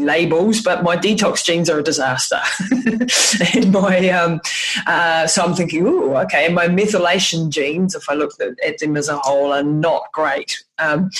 labels, but my detox genes are a disaster. and my, um, uh, so I'm thinking, oh, okay, and my methylation gene if I look at them as a whole, are not great. Um,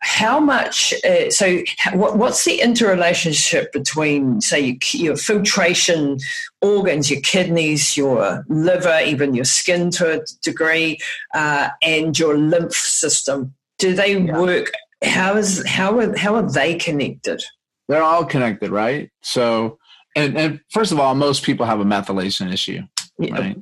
how much uh, so what, what's the interrelationship between say your, your, filtration organs your kidneys your liver even your skin to a degree uh, and your lymph system do they yeah. work how is how are, how are they connected they're all connected right so and, and first of all most people have a methylation issue yeah. right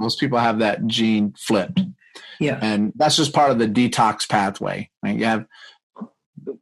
most people have that gene flipped. Yeah. And that's just part of the detox pathway. Right? You have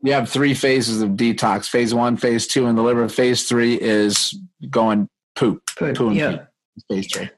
you have three phases of detox. Phase one, phase two in the liver. Phase three is going poop. Poop, poo and yeah. Phase three.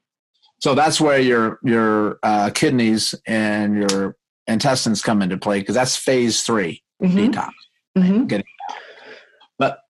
So that's where your your uh, kidneys and your intestines come into play because that's phase 3 mm-hmm. detox. Mm-hmm. Getting but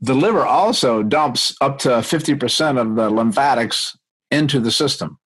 the liver also dumps up to 50% of the lymphatics into the system.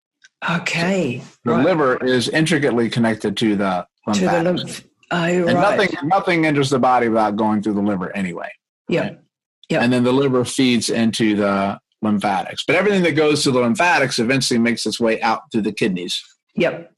Okay. The right. liver is intricately connected to the lymphatics. To the lymph. Oh, and right. nothing nothing enters the body without going through the liver anyway. Yeah. Right? Yeah. And then the liver feeds into the lymphatics. But everything that goes to the lymphatics eventually makes its way out through the kidneys. Yep.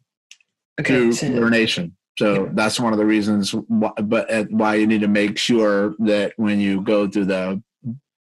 Okay. Through so, urination. So that's one of the reasons why, but uh, why you need to make sure that when you go through the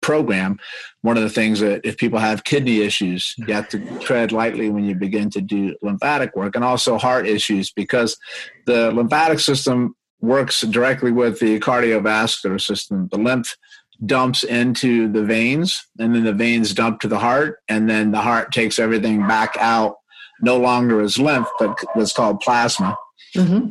program, one of the things that if people have kidney issues, you have to tread lightly when you begin to do lymphatic work and also heart issues because the lymphatic system works directly with the cardiovascular system. The lymph dumps into the veins and then the veins dump to the heart and then the heart takes everything back out no longer as lymph but what's called plasma mm-hmm.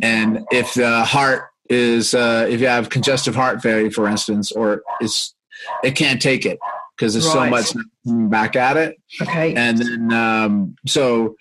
and if the heart is uh, if you have congestive heart failure for instance or it's it can't take it because there's right. so much back at it. Okay. And then um, so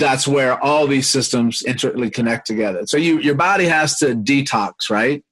that's where all these systems intricately connect together. So you your body has to detox, right?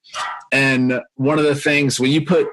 And one of the things when you put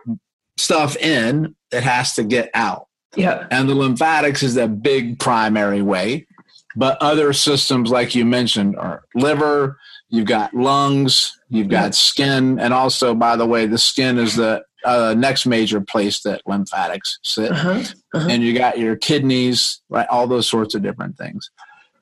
stuff in, it has to get out. Yeah. And the lymphatics is the big primary way. But other systems, like you mentioned, are liver, you've got lungs, you've got skin, and also, by the way, the skin is the uh, next major place that lymphatics sit. Uh-huh. Uh-huh. And you got your kidneys, right? All those sorts of different things.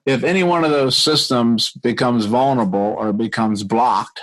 If any one of those systems becomes vulnerable or becomes blocked,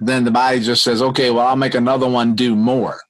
then the body just says, okay, well, I'll make another one do more.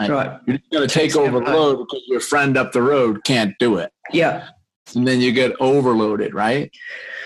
Right. You're just going to take over the load because your friend up the road can't do it. Yeah. And then you get overloaded, right?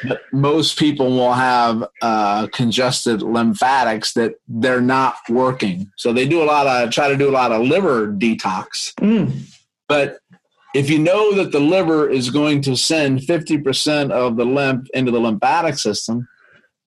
But most people will have uh, congested lymphatics that they're not working. So they do a lot of, try to do a lot of liver detox. Mm. But if you know that the liver is going to send 50% of the lymph into the lymphatic system,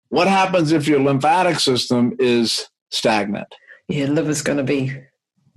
what happens if your lymphatic system is stagnant? Yeah, liver's going to be.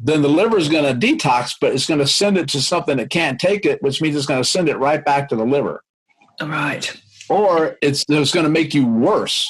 Then the liver is going to detox, but it's going to send it to something that can't take it, which means it's going to send it right back to the liver. Right. Or it's, it's going to make you worse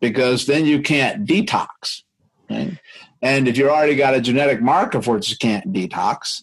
because then you can't detox. right? And if you've already got a genetic marker for it, you can't detox,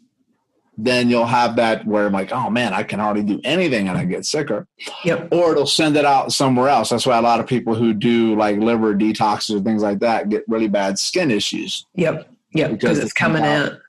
then you'll have that where I'm like, oh man, I can hardly do anything and I get sicker. Yep. Or it'll send it out somewhere else. That's why a lot of people who do like liver detoxes or things like that get really bad skin issues. Yep. Yep. Because Because it it's coming out. out.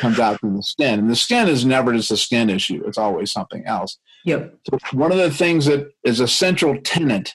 comes out through the skin. And the skin is never just a skin issue, it's always something else. Yep. So one of the things that is a central tenet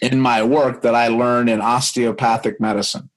in my work that I learned in osteopathic medicine,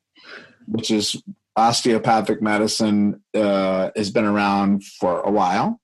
which is osteopathic medicine uh, has been around for a while.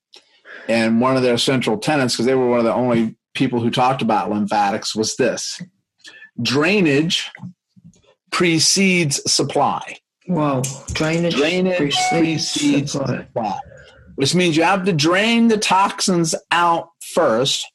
And one of their central tenets, because they were one of the only people who talked about lymphatics, was this drainage precedes supply. Wow. Drainage. Drainage precedes precedes supply. supply, which means you have to drain the toxins out first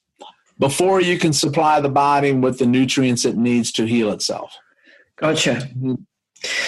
before you can supply the body with the nutrients it needs to heal itself. Gotcha.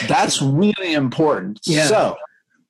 That's really important. Yeah. So,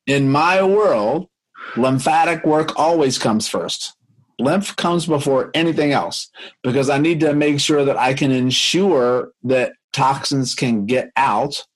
in my world, lymphatic work always comes first. Lymph comes before anything else because I need to make sure that I can ensure that toxins can get out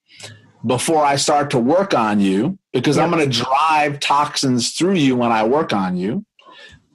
before I start to work on you because I'm going to drive toxins through you when I work on you.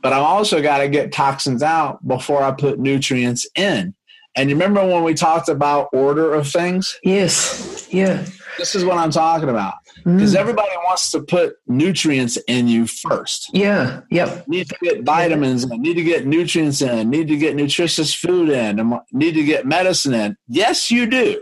But I've also got to get toxins out before I put nutrients in. And you remember when we talked about order of things? Yes. Yeah. This is what I'm talking about. Mm. Because everybody wants to put nutrients in you first. Yeah. Yep. Need to get vitamins in, need to get nutrients in, need to get nutritious food in, need to get medicine in. Yes, you do.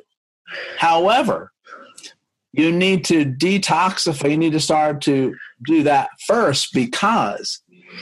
However, you need to detoxify, you need to start to do that first because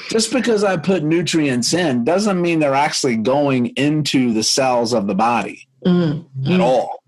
just because I put nutrients in doesn't mean they're actually going into the cells of the body Mm. at all.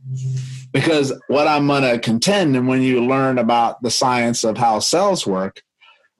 Because what I'm going to contend, and when you learn about the science of how cells work,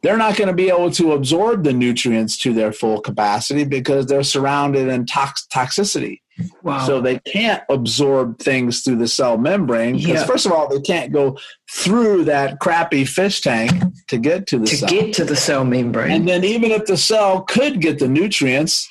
they're not going to be able to absorb the nutrients to their full capacity because they're surrounded in tox- toxicity. Wow. So they can't absorb things through the cell membrane. Because, Yeah. first of all, they can't go through that crappy fish tank to get to the to cell. get to the cell membrane. And then even if the cell could get the nutrients,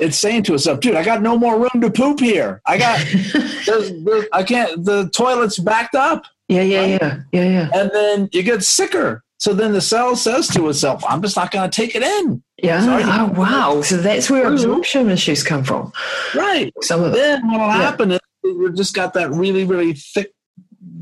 it's saying to itself, dude, I got no more room to poop here. I got, there's, there's, I can't, the toilet's backed up. yeah. Yeah. Yeah. Yeah. Yeah. And then you get sicker. So then the cell says to itself, I'm just not going to take it in. Yeah. Oh, wow. So that's where absorption issues come from. Right. Some of. Then what'll Yeah. happen is you've just got that really, really thick,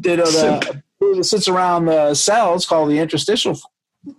you know, the, that sits around the cells called the interstitial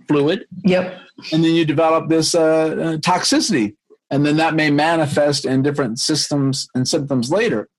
fluid. Yep. and then you develop this uh, uh, toxicity and then that may manifest in different systems and symptoms later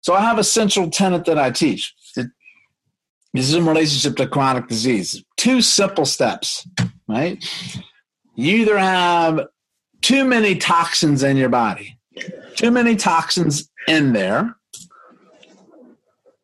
so i have a central tenet that i teach this is in relationship to chronic disease two simple steps right you either have too many toxins in your body too many toxins in there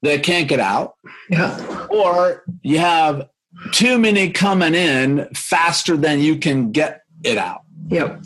that can't get out Yeah. or you have too many coming in faster than you can get it out Yep.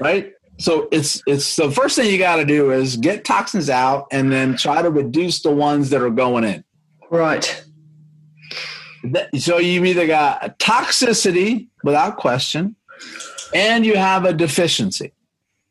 right so it's it's the first thing you got to do is get toxins out and then try to reduce the ones that are going in Right. So you've either got a toxicity without question and you have a deficiency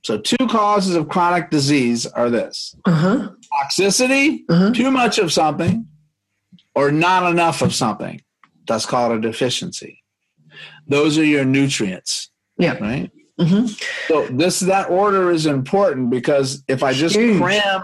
so two causes of chronic disease are this Uh huh. toxicity Uh-huh. too much of something or not enough of something that's called a deficiency those are your nutrients Yeah. right Mm-hmm. So this that order is important because if I just Huge. cram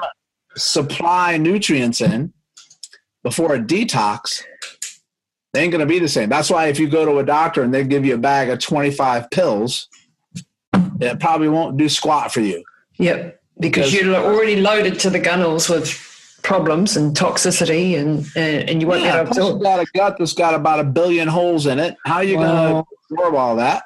supply nutrients in before a detox, they ain't gonna be the same. That's why if you go to a doctor and they give you a bag of 25 pills, it probably won't do squat for you. Yep. Because, Because- you're already loaded to the gunnels with problems and toxicity, and and, and you won't Yeah, to you got a gut that's got about a billion holes in it. How are you gonna absorb all that?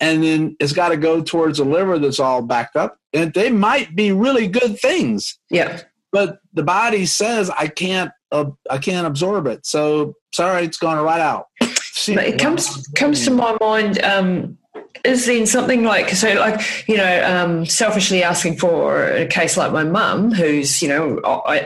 And then it's got to go towards a liver that's all backed up. And they might be really good things. Yeah. but the body says I can't uh, I can't absorb it. So sorry, it's going right out. But it comes comes to my mind. Um, is then something like so like you know um, selfishly asking for a case like my mum who's you know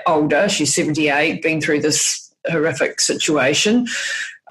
older she's 78 been through this horrific situation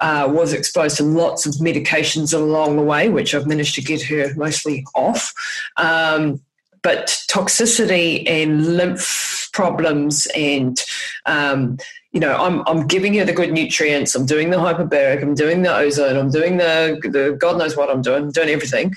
uh, was exposed to lots of medications along the way which i've managed to get her mostly off um, but toxicity and lymph problems and um, you know I'm, I'm giving her the good nutrients i'm doing the hyperbaric i'm doing the ozone i'm doing the, the god knows what i'm doing I'm doing everything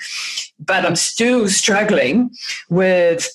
but i'm still struggling with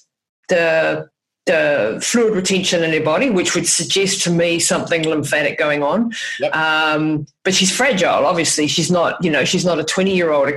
the the fluid retention in her body, which would suggest to me something lymphatic going on. Yep. Um, but she's fragile. Obviously, she's not. You know, she's not a twenty-year-old.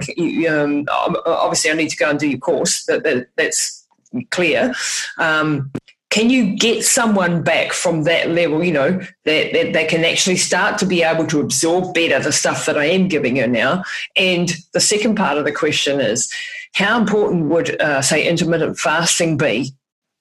Um, obviously, I need to go and do your course. That, that that's clear. Um, can you get someone back from that level? You know, that, that they can actually start to be able to absorb better the stuff that I am giving her now. And the second part of the question is, how important would uh, say intermittent fasting be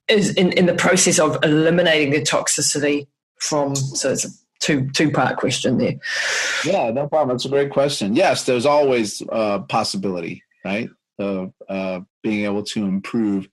is in, in the process of eliminating the toxicity from so it's a two two part question there yeah, no problem. That's a great question. Yes, there's always a possibility, right, of uh, being able to improve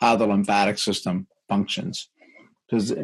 how the lymphatic system functions, because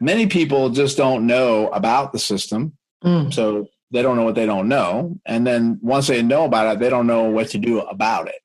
many people just don't know about the system, mm. so they don't know what they don't know, and then once they know about it, they don't know what to do about it.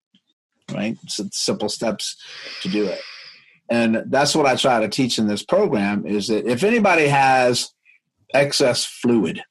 Right, so simple steps to do it. and that's what i try to teach in this program is that if anybody has excess fluid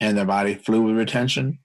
in their body fluid retention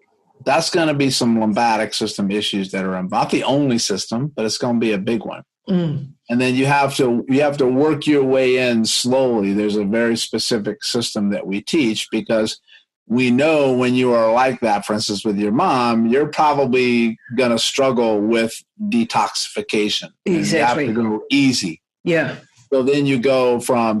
that's going to be some lymphatic system issues that are not the only system but it's going to be a big one Mm. and then you have to you have to work your way in slowly. There's a very specific system that we teach because we know when you are like that for instance with your mom you're probably going to struggle with detoxification. And Exactly. you have to go easy. Yeah. So then you go from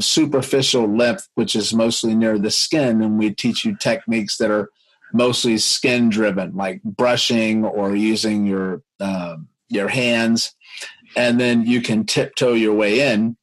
superficial lymph which is mostly near the skin and we teach you techniques that are mostly skin driven like brushing or using your um, your hands and then you can tiptoe your way in.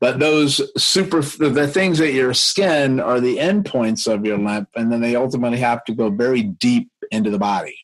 But those super the things that your skin are the endpoints of your lymph, and then they ultimately have to go very deep into the body,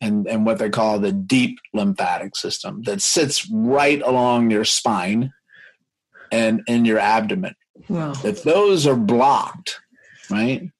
and and what they call the deep lymphatic system that sits right along your spine and in your abdomen. wow If those are blocked, right,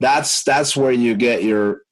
that's that's where you get your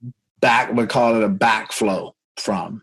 back. We call it a backflow from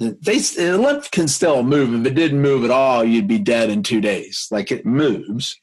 they the lymph can still move. If it didn't move at all, you'd be dead in two days. Like it moves,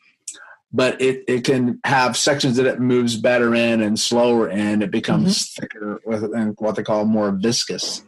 but it, it can have sections that it moves better in and slower in. It becomes mm-hmm. thicker with and what they call more viscous.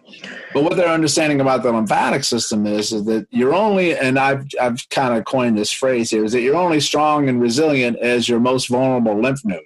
But what they're understanding about the lymphatic system is, is that you're only, and I've I've kind of coined this phrase here, is that you're only strong and resilient as your most vulnerable lymph node.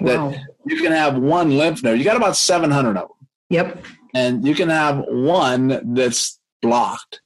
That wow you can have one lymph node. You got about 700 of them yep and you can have one that's blocked.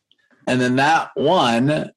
And then that one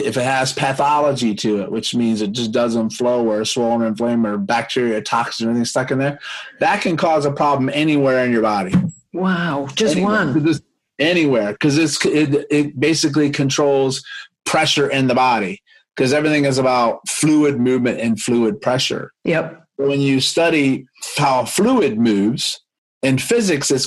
if it has pathology to it which means it just doesn't flow or swollen or inflamed or bacteria toxins or anything stuck in there that can cause a problem anywhere in your body. Wow just Anywhere. one. Just anywhere because it's it, it basically controls pressure in the body because everything is about fluid movement and fluid pressure. Yep. When you study how fluid moves in physics it's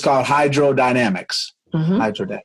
called hydrodynamics hmm hydrodynamics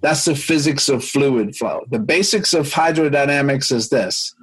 that's the physics of fluid flow. The basics of hydrodynamics is this.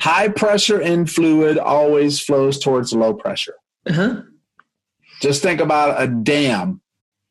High pressure in fluid always flows towards low pressure. Uh-huh. just think about a dam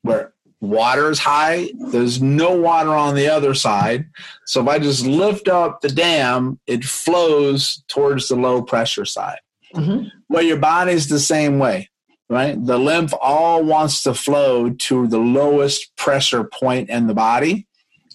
where water is high there's no water on the other side. So if i just lift up the dam it flows towards the low pressure side. Hmm well, your body's the same way. Right? The lymph all wants to flow to the lowest pressure point in the body,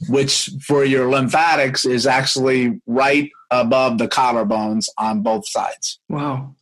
which for your lymphatics is actually right above the collarbones on both sides. Wow.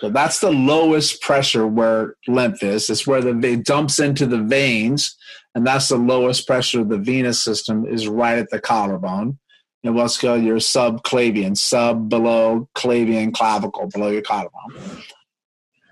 So that's the lowest pressure where lymph is. It's where the it dumps into the veins, and that's the lowest pressure of the venous system is right at the collarbone. And what's called your subclavian, sub below clavian clavicle, below your collarbone.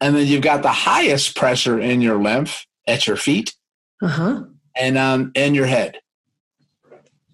And then you've got the highest pressure in your lymph at your feet Uh-huh. and um, in your head.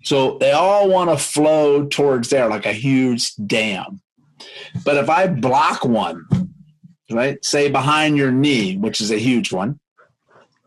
So they all want to flow towards there like a huge dam. But if I block one, right, say behind your knee, which is a huge one,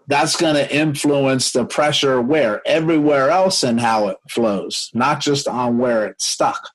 that's going to influence the pressure where? Everywhere else and how it flows, not just on where it's stuck.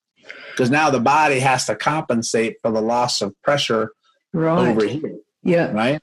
Because now the body has to compensate for the loss of pressure Right. over here Yeah. right?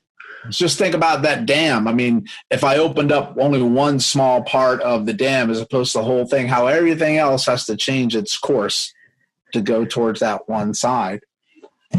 Just think about that dam. I mean, if I opened up only one small part of the dam as opposed to the whole thing, how everything else has to change its course to go towards that one side.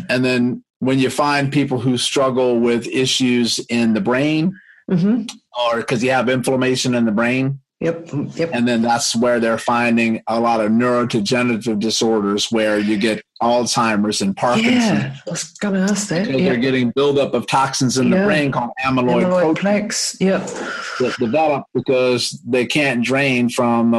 And then when you find people who struggle with issues in the brain Mm-hmm. or because you have inflammation in the brain, Yep. Yep. and then that's where they're finding a lot of neurodegenerative disorders where you get Alzheimer's and Parkinson's. Yeah. I was going to ask that. Because they're getting buildup of toxins in the brain called amyloid, Amyloid plaques. Yep. that develop because they can't drain from the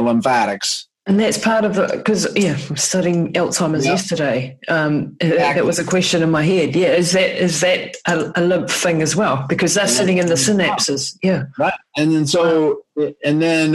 lymphatics. And that's part of the because yeah, I'm studying Alzheimer's Yeah. yesterday. Um, Exactly. that was a question in my head. Yeah, is that is that a, a lymph thing as well? Because they're sitting in the synapses. Yeah. Right. And then so and then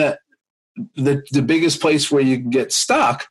the the biggest place where you can get stuck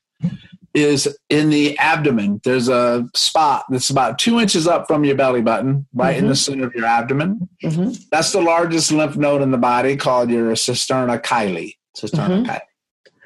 is in the abdomen. There's a spot that's about two inches up from your belly button, right in the center of your abdomen. hmm That's the largest lymph node in the body called your cisterna chyli. Cisterna Mhm. chyli.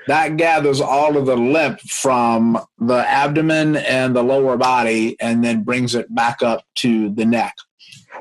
That gathers all of the lymph from the abdomen and the lower body and then brings it back up to the neck.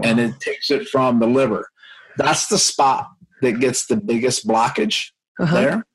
And it takes it from the liver. That's the spot that gets the biggest blockage Uh-huh. there.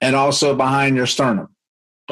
And also behind your sternum,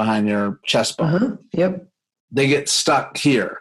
behind your chest bone Uh-huh. Yep. they get stuck here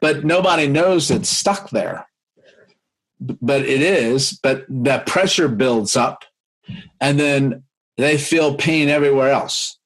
but nobody knows it's stuck there but it is but that pressure builds up and then they feel pain everywhere else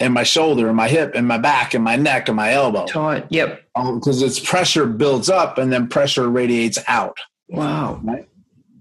in my shoulder in my hip in my back in my neck and my elbow Tight. Yep. because its pressure builds up and then pressure radiates out Wow.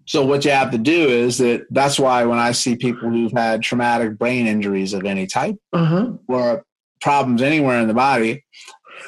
So what you have to do is that that's why when i see people who've had traumatic brain injuries of any type Uh-huh. or problems anywhere in the body,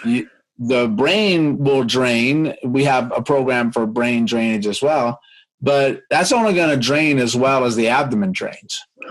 you, the brain will drain. We have a program for brain drainage as well, but that's only going to drain as well as the abdomen drains.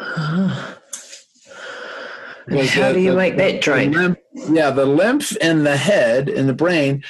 Uh-huh. How the- do you the- make that the drain? lymph- yeah, the lymph in the head, in the brain,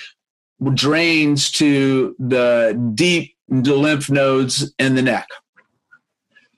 drains to the deep the lymph nodes in the neck.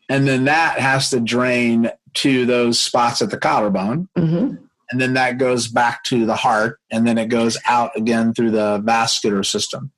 And then that has to drain to those spots at the collarbone. hmm and then that goes back to the heart and then it goes out again through the vascular system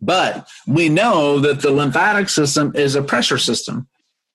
but we know that the lymphatic system is a pressure system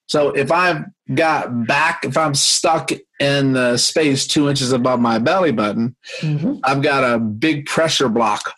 so if i've got back if i'm stuck in the space two inches above my belly button hmm i've got a big pressure block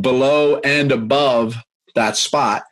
below and above that spot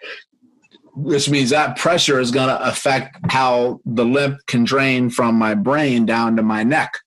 which means that pressure is going to affect how the lymph can drain from my brain down to my neck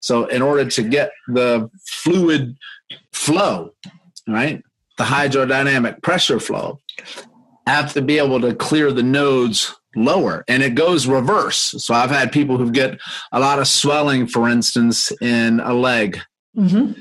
so, in order to get the fluid flow, right, the hydrodynamic pressure flow, I have to be able to clear the nodes lower, and it goes reverse. So, I've had people who get a lot of swelling, for instance, in a leg. hmm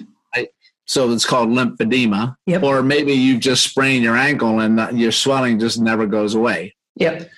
So it's called lymphedema, Yep. or maybe you've just sprained your ankle and your swelling just never goes away. Yep.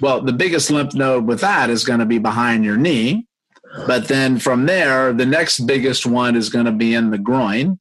Well, the biggest lymph node with that is going to be behind your knee. But then from there, the next biggest one is going to be in the groin.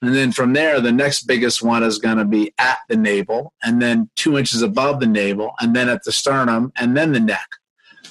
And then from there, the next biggest one is going to be at the navel, and then two inches above the navel, and then at the sternum, and then the neck.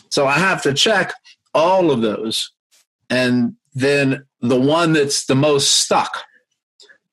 So I have to check all of those. And then the one that's the most stuck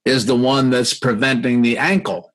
is the one that's preventing the ankle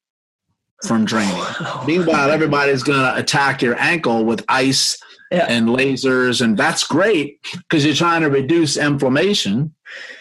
from draining. Meanwhile, everybody's going to attack your ankle with ice Yeah. and lasers, and that's great because you're trying to reduce inflammation.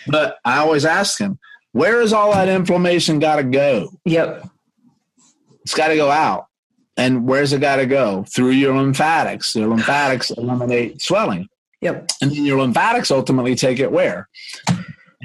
But I always ask them, where is all that inflammation got to go? Yep. It's got to go out. And where's it got to go? Through your lymphatics. Your lymphatics eliminate swelling. Yep. And then your lymphatics ultimately take it where?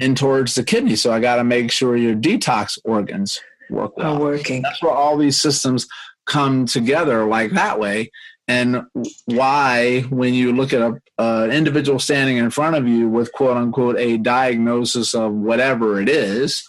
In towards the kidney. So I got to make sure your detox organs work well. Are working. That's where all these systems come together like that way. And why, when you look at an individual standing in front of you with quote unquote a diagnosis of whatever it is,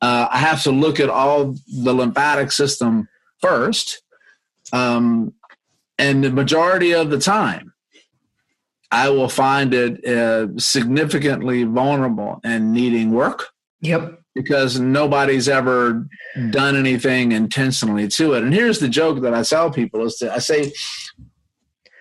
uh, I have to look at all the lymphatic system first. Um, and the majority of the time, I will find it uh, significantly vulnerable and needing work. Yep. Because nobody's ever done anything intentionally to it. And here's the joke that I tell people is that I say,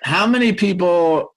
how many people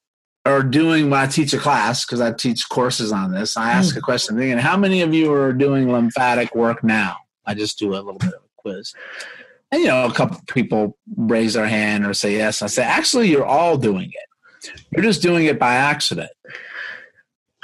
are doing when I teach a class, because I teach courses on this, I ask mm. a question thinking, how many of you are doing lymphatic work now? I just do a little bit of a quiz. And you know, a couple people raise their hand or say yes. I say, actually, you're all doing it. You're just doing it by accident,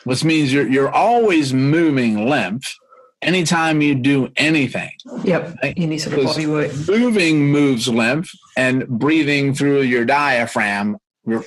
which means you're you're always moving lymph anytime you do anything. Yep, any sort of body work. Moving moves lymph, and breathing through your diaphragm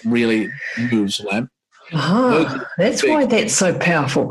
really moves lymph. Ah, that's big. why that's so powerful.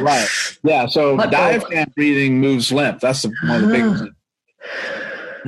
right. Yeah. So diaphragm breathing moves lymph. That's the, one of the big things.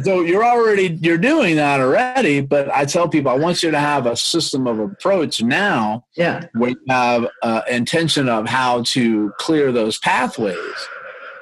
So you're already you're doing that already, but I tell people I want you to have a system of approach now. Yeah. Where you have uh, intention of how to clear those pathways.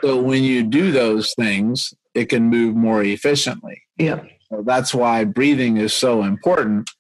So when you do those things, it can move more efficiently. Yeah. So that's why breathing is so important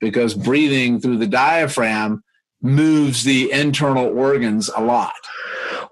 because breathing through the diaphragm moves the internal organs a lot.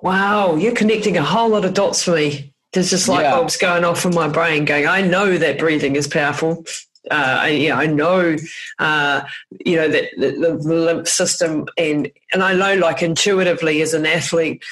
Wow, you're connecting a whole lot of dots for me. There's just light yeah. bulbs going off in my brain going, I know that breathing is powerful. Uh, I, yeah, I know, uh, you know, that the, the, lymph system and, and I know like intuitively as an athlete,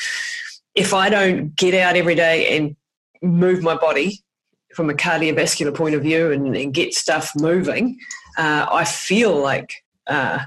if I don't get out every day and move my body from a cardiovascular point of view and, and get stuff moving, uh, I feel like uh,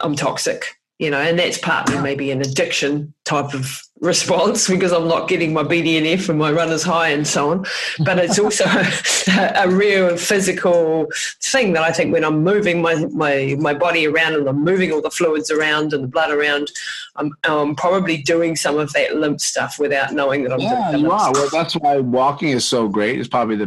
I'm toxic, you know, and that's partly maybe an addiction type of response because I'm not getting my BDNF and my runner's high and so on. But it's also a, a, real physical thing that I think when I'm moving my, my, my body around and I'm moving all the fluids around and the blood around, I'm, I'm probably doing some of that lymph stuff without knowing that I'm yeah, doing. Yeah, well, that's why walking is so great. It's probably the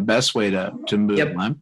best way to, to move yep. lymph.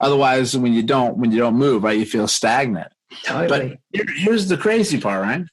Otherwise, when you don't when you don't move, right, you feel stagnant. Totally. But here's the crazy part, right?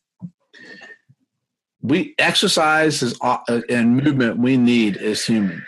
We exercise is uh, and movement we need as human.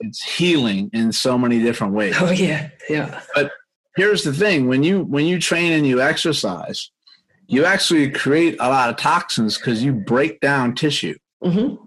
It's healing in so many different ways. Oh yeah, yeah. But here's the thing: when you when you train and you exercise, you actually create a lot of toxins because you break down tissue. Mm-hmm.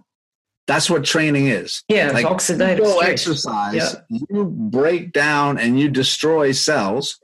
That's what training is. Yeah, like oxidative. You go exercise, yeah. you break down and you destroy cells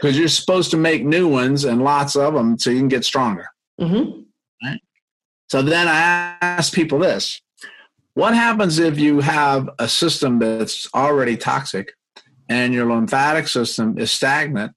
because you're supposed to make new ones and lots of them so you can get stronger. Mm-hmm. So then I ask people this what happens if you have a system that's already toxic and your lymphatic system is stagnant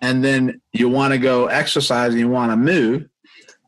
and then you want to go exercise and you want to move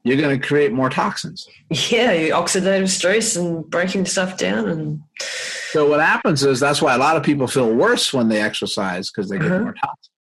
you're going to create more toxins yeah oxidative stress and breaking stuff down and so what happens is that's why a lot of people feel worse when they exercise because they get uh-huh. more toxins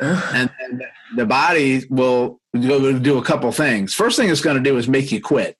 and, and the body will do a couple things. First thing it's going to do is make you quit.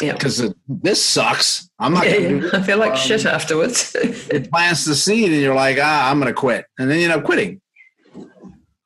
Yeah, because this sucks. I'm not. Yeah, yeah. I feel like um, shit afterwards. it plants the seed, and you're like, ah, I'm going to quit, and then you end up quitting.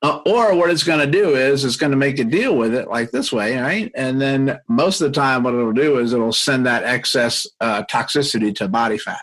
Uh, or what it's going to do is it's going to make you deal with it like this way, right? And then most of the time, what it'll do is it'll send that excess uh, toxicity to body fat.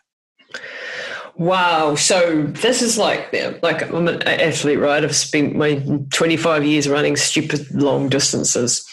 Wow. So this is like, like I'm an athlete, right? I've spent my 25 years running stupid long distances.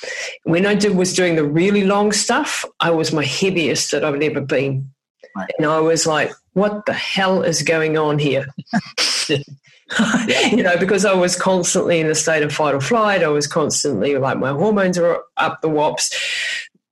When I did was doing the really long stuff, I was my heaviest that I've ever been. Right. And I was like, what the hell is going on here? you know, because I was constantly in a state of fight or flight. I was constantly like my hormones are up the wops.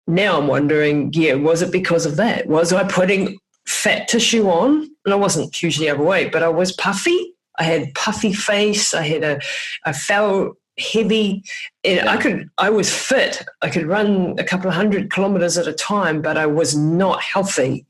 Now I'm wondering, yeah, was it because of that? Was I putting fat tissue on, and I wasn't hugely overweight, but I was puffy. I had puffy face. I had a, I felt heavy. And I could, I was fit. I could run a couple of hundred kilometers at a time, but I was not healthy.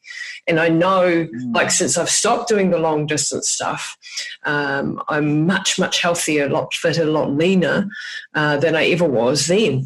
And I know, Mm. like, since I've stopped doing the long distance stuff, um, I'm much, much healthier, a lot fitter, a lot leaner uh, than I ever was then.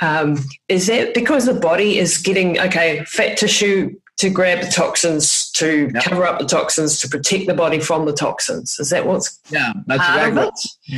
Um, is that because the body is getting, okay, fat tissue to grab the toxins, to Yep. cover up the toxins, to protect the body from the toxins? Is that what's Yeah, that's part exactly.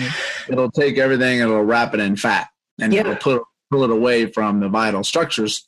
of it? It'll take everything it'll wrap it in fat, and Yeah. it'll put pull it away from the vital structures.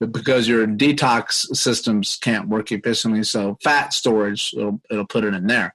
But because your detox systems can't work efficiently, so fat storage it'll it'll put it in there.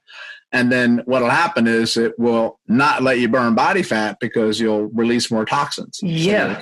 And then what'll happen is it will not let you burn body fat because you'll release more toxins. Yeah.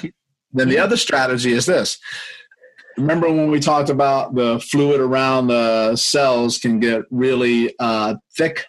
Then the other strategy is this. Remember when we talked about the fluid around the cells can get really uh, thick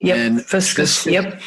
Yep. And Viscous. Yep.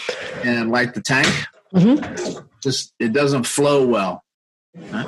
and like the tank? Mhm. just it doesn't flow well. Right?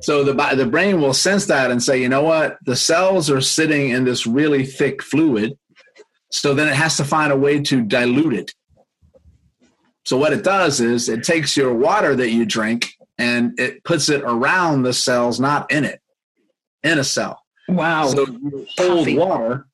So the the brain will sense that and say, you know what, the cells are sitting in this really thick fluid, so then it has to find a way to dilute it. So what it does is it takes your water that you drink and it puts it around the cells, not in it, in a cell. Wow. So you hold Coffee. water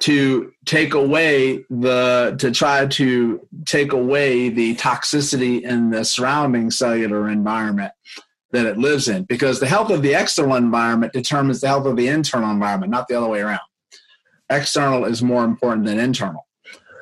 to take away the to try to take away the toxicity in the surrounding cellular environment that it lives in because the health of the external environment determines the health of the internal environment not the other way around external is more important than internal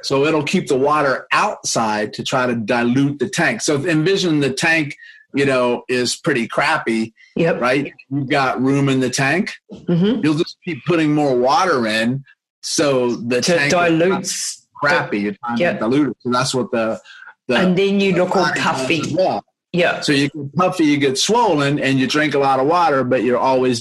so it'll keep the water outside to try to dilute the tank so envision the tank you know is pretty crappy yep. right you've got room in the tank hmm you'll just keep putting more water in so the To tank dilute. is crappy you're trying Yeah. to dilute it so that's what the the And then you look all puffy. well. Yeah. so you get puffy you get swollen and you drink a lot of water but you're always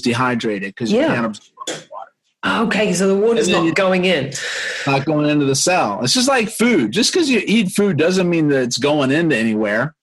dehydrated because you Yeah. can't absorb water Okay. So the water's not going in. Not going into the cell it's just like food just because you eat food doesn't mean that it's going into anywhere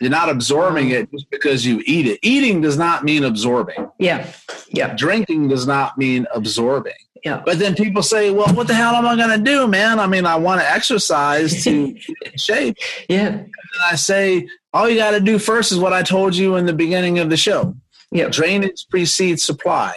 you're not absorbing um, it just because you eat it eating does not mean absorbing Yeah. Yeah. drinking does not mean absorbing Yeah. But then people say, well, what the hell am I going to do, man? I mean, I want to exercise to shape. Yeah. And I say, all you got to do first is what I told you in the beginning of the show Yeah. drainage precedes supply.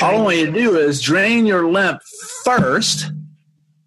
All I want you to do is drain your lymph first,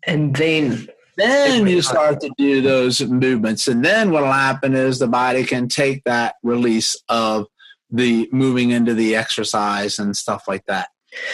And then. Then you start to do those movements. And then what will happen is the body can take that release of the moving into the exercise and stuff like that.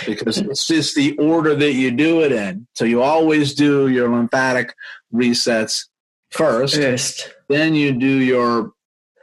Because mm-hmm. it's just the order that you do it in. So you always do your lymphatic resets first, First. then you do your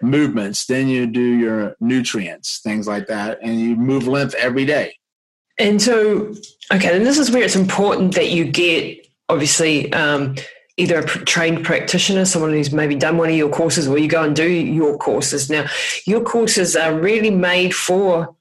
movements, then you do your nutrients, things like that, and you move lymph every day. And so, okay, and this is where it's important that you get obviously um, either a trained practitioner, someone who's maybe done one of your courses, or you go and do your courses. Now, your courses are really made for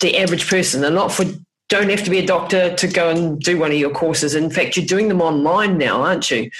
the average person. They're not for. Don't have to be a doctor to go and do one of your courses. In fact, you're doing them online now, aren't you?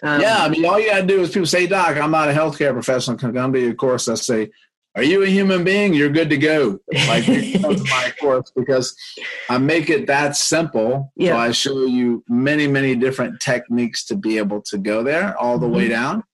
Um, yeah, I mean, all you got to do is people say, Doc, I'm not a healthcare professional. Can come to your course? I say, Are you a human being? You're good to go. Like, to my course because I make it that simple. Yeah. So I show you many, many different techniques to be able to go there all the way mm-hmm. down.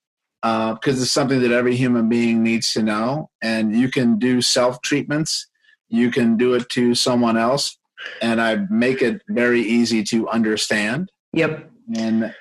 Uh, because it's something that every human being needs to know. And you can do self treatments, you can do it to someone else. And I make it very easy to understand Yep. and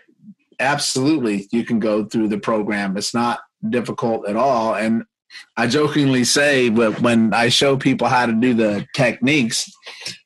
absolutely you can go through the program it's not difficult at all and i jokingly say but when i show people how to do the techniques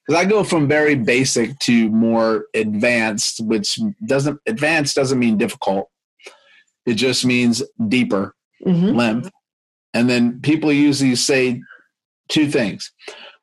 because i go from very basic to more advanced which doesn't advanced doesn't mean difficult. It just means deeper hmm lymph and then people usually say two things.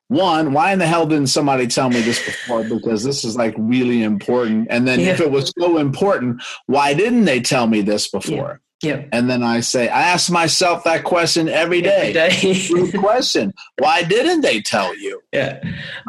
One why in the hell didn't somebody tell me this before? Because this is like really important. And then if it was so important why didn't they tell me this before Yep. and then i say i ask myself that question every day, Every day. Good question why didn't they tell you Yeah.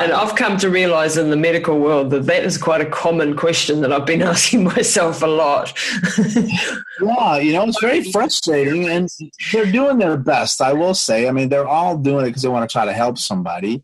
And I've come to realize in the medical world that that is quite a common question that I've been asking myself a lot. yeah you know it's very frustrating and they're doing their best i will say i mean they're all doing it because they want to try to help somebody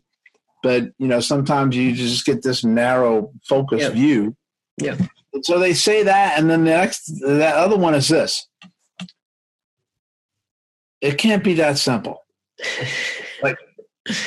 but you know sometimes you just get this narrow focus Yeah. view Yeah. so they say that and then the next that other one is this it can't be that simple. like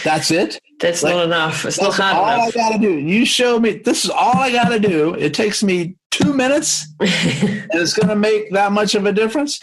that's it. That's like, not enough. It's not all enough. I got to do. You show me. This is all I got to do. It takes me two minutes, and it's to make that much of a difference.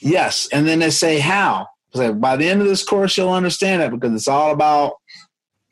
Yes, and then they say how. Like by the end of this course, you'll understand it because it's all about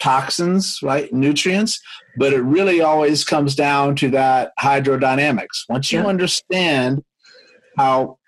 toxins, right? Nutrients, but it really always comes down to that hydrodynamics. Once you yeah. understand how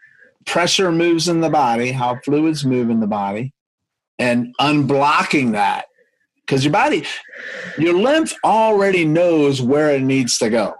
pressure moves in the body, how fluids move in the body, and unblocking that because your body, your lymph already knows where it needs to go.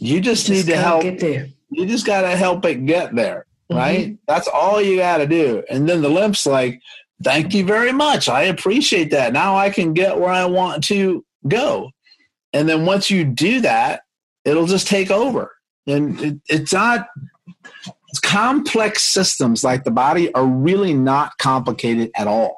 You just, just need to help. Get there. You just got to help it get there, mm-hmm. right? Mm-hmm. That's all you got to do. And then the lymph's like, thank you very much. I appreciate that. Now I can get where I want to go. And then once you do that, it'll just take over. And it, it's not complex systems like the body are really not complicated at all.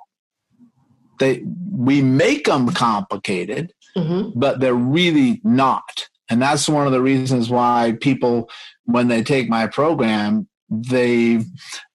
They we make them complicated, mm-hmm. but they're really not. And that's one of the reasons why people when they take my program, they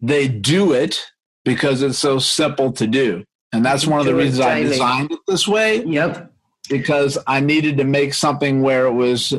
they do it because it's so simple to do. And that's one of the reasons I designed it this way. Yep. Because I needed to make something where it was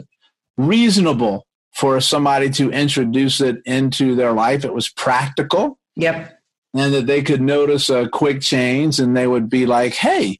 reasonable for somebody to introduce it into their life. It was practical. Yep. And that they could notice a quick change and they would be like, hey,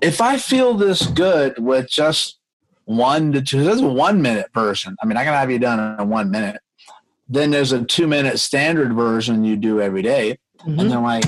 if I feel this good with just one to two, that's a one minute version. I mean, I can have you done in one minute. Then there's a two minute standard version you do every day. Mm-hmm. And they're like,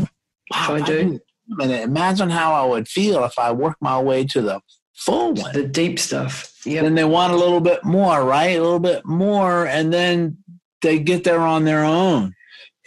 wow, I do. minute. Imagine how I would feel if I worked my way to the full one. The deep stuff. Yep. Then they want a little bit more, right? A little bit more. And then they get there on their own.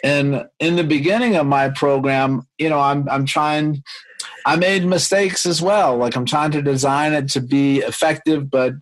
And in the beginning of my program, you know, I'm I'm trying I made mistakes as well. Like I'm trying to design it to be effective, but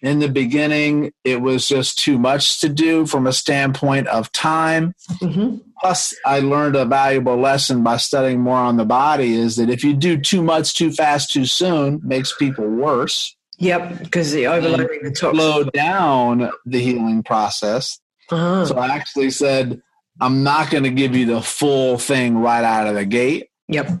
in the beginning, it was just too much to do from a standpoint of time. Mm-hmm. Plus, I learned a valuable lesson by studying more on the body is that if you do too much too fast too soon, makes people worse. Yep, because the overloading the toxin. Slow down the healing process. Uh-huh. So I actually said, I'm not going to give you the full thing right out of the gate. Yep.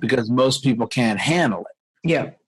Because most people can't handle it. Yep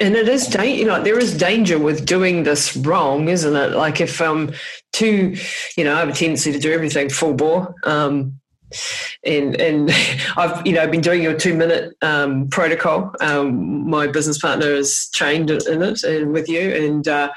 and it is you know there is danger with doing this wrong isn't it like if um too you know i have a tendency to do everything full bore um and and I've you know been doing your two minute um, protocol. Um, my business partner is trained in it and with you, and uh,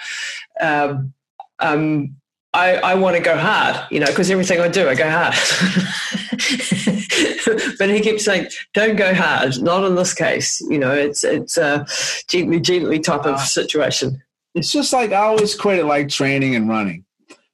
um, um I, I want to go hard, you know, because everything I do, I go hard. but he keeps saying, "Don't go hard." Not in this case, you know. It's it's a gently, gently type of uh-huh. situation. It's just like I always equate it like training and running.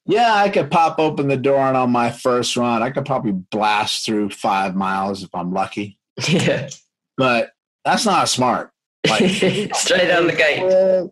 Yeah, I could pop open the door and on my first run, I could probably blast through five miles if I'm lucky. Yeah, but that's not smart. Like straight out the gate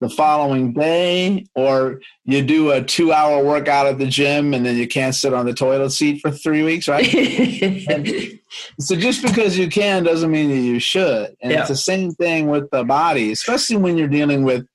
the following day, or you do a two hour workout at the gym and then you can't sit on the toilet seat for three weeks, right? so just because you can doesn't mean that you should. And yeah. it's the same thing with the body, especially when you're dealing with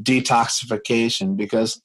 detoxification, because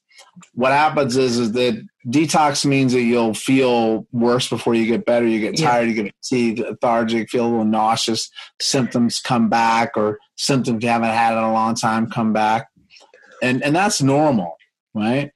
what happens is, is that detox means that you'll feel worse before you get better. You get tired, yeah. you get fatigued, lethargic, feel a little nauseous, symptoms come back, or symptoms you haven't had in a long time come back and and that's normal, right?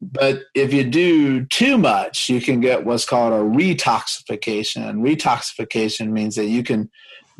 But if you do too much, you can get what's called a retoxification. And retoxification means that you can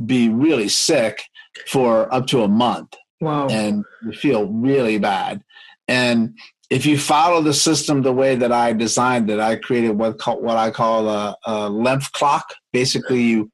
be really sick for up to a month. Wow. And you feel really bad. And if you follow the system the way that I designed it, I created what call, what I call a, a lymph clock. Basically, you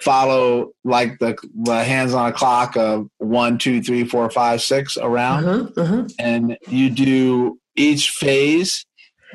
follow like the, the hands on a clock of one, two, three, four, five, six around, uh-huh, uh-huh. and you do each phase.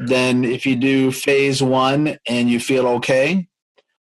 Then, if you do phase one and you feel okay,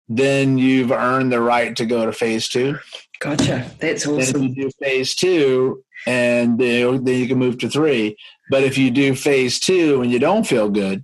then you've earned the right to go to phase two. Gotcha. That's awesome. Then if you do phase two, and then you can move to three. But if you do phase two and you don't feel good,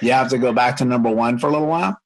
you have to go back to number one for a little while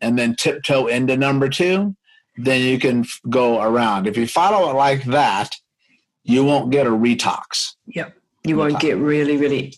and then tiptoe into number two, then you can go around. If you follow it like that, you won't get a retox. Yep. You won't get really, really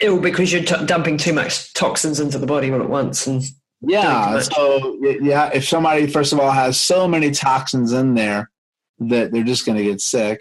ill because you're t- dumping too much toxins into the body all at once. And Yeah. So yeah, if somebody first of all has so many toxins in there that they're just going to get sick,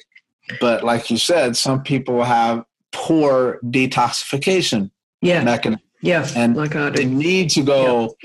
but like you said, some people have poor detoxification yeah. mechanism, Yeah. and like I they need to go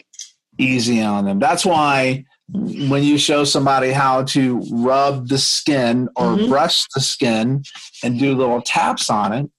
easy on them. That's why when you show somebody how to rub the skin or Mhm. brush the skin and do little taps on it,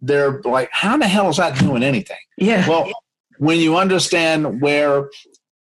they're like, "How the hell is that doing anything?" Yeah. Well, when you understand where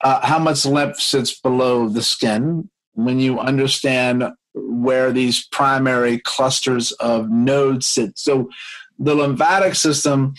uh, how much lymph sits below the skin, when you understand where these primary clusters of nodes sit, so the lymphatic system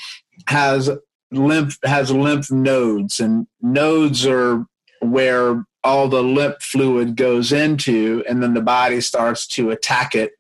has lymph has lymph nodes, and nodes are where all the lymph fluid goes into, and then the body starts to attack it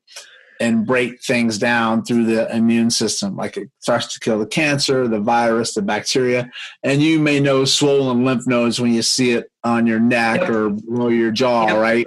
and break things down through the immune system. Like it starts to kill the cancer, the virus, the bacteria. And you may know swollen lymph nodes when you see it on your neck Yep. or below your jaw, Yep. right?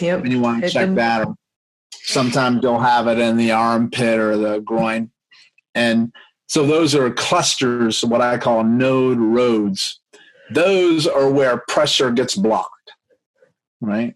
Yep. When you want to check them. that. Or sometimes you'll have it in the armpit or the groin. And so those are clusters, what I call node roads. Those are where pressure gets blocked, right?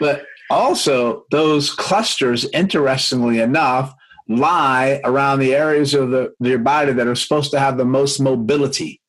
But also, those clusters, interestingly enough, lie around the areas of the, your body that are supposed to have the most mobility.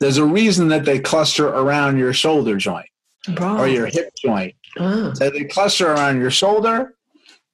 There's a reason that they cluster around your shoulder joint Right. or your hip joint. Ah. So they cluster around your shoulder,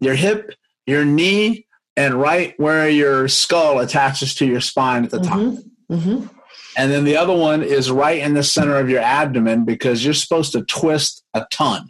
your hip, your knee, and right where your skull attaches to your spine at the top. Mhm. Mhm. And then the other one is right in the center of your abdomen because you're supposed to twist a ton.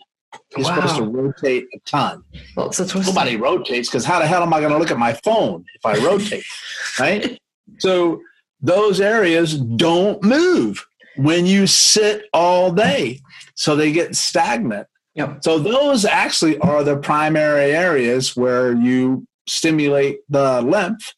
You're supposed to rotate a ton. Twisting. Nobody rotates because how the hell am I going to look at my phone if I rotate? right? So those areas don't move when you sit all day. So they get stagnant. Yep. So those actually are the primary areas where you stimulate the lymph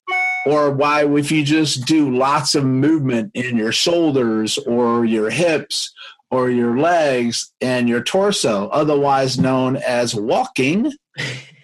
or why if you just do lots of movement in your shoulders or your hips or your legs and your torso otherwise known as walking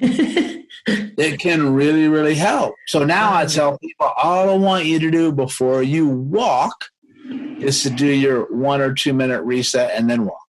it can really really help so now i tell people all i want you to do before you walk is to do your one or two minute reset and then walk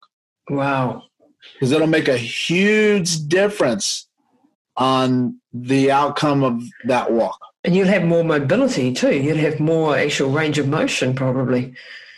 wow. because it'll make a huge difference on the outcome of that walk. And you'll have more mobility too. You'll have more actual range of motion, probably.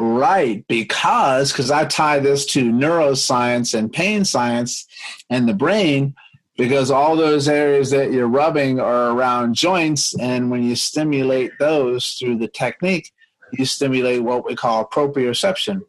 Right, because because I tie this to neuroscience and pain science and the brain, because all those areas that you're rubbing are around joints, and when you stimulate those through the technique, you stimulate what we call proprioception,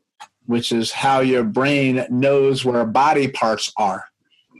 which is how your brain knows where body parts are.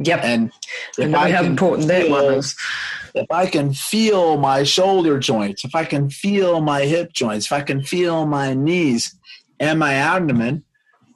Yep. And I how important that one is. if I can feel my shoulder joints, if I can feel my hip joints, if I can feel my knees and my abdomen,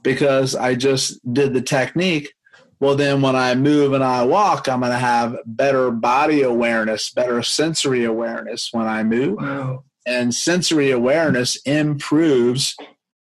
because I just did the technique, well, then when I move and I walk, I'm going to have better body awareness, better sensory awareness when I move. Wow. And sensory awareness improves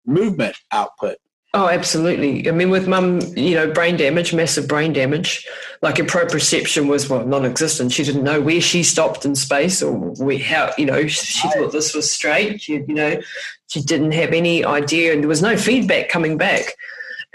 movement output. Oh, absolutely. I mean, with mum, you know, brain damage, massive brain damage, like her proprioception was well non-existent. She didn't know where she stopped in space or where, how, you know, she, thought this was straight. She, you know, she didn't have any idea, and there was no feedback coming back.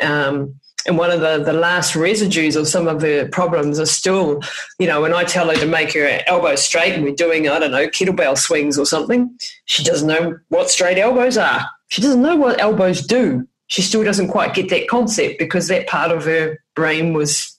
Um, and one of the, the last residues of some of her problems are still, you know, when I tell her to make her elbows straight and we're doing, I don't know, kettlebell swings or something, she doesn't know what straight elbows are. She doesn't know what elbows do. She still doesn't quite get that concept because that part of her brain was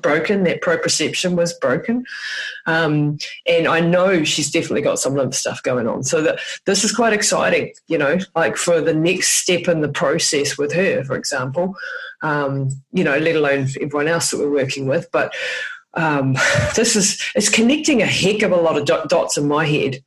broken, that proprioception was broken. Um, and I know she's definitely got some lymph stuff going on. So that this is quite exciting, you know, like for the next step in the process with her, for example, um, you know, let alone everyone else that we're working with. But um, this is, it's connecting a heck of a lot of dot, dots in my head.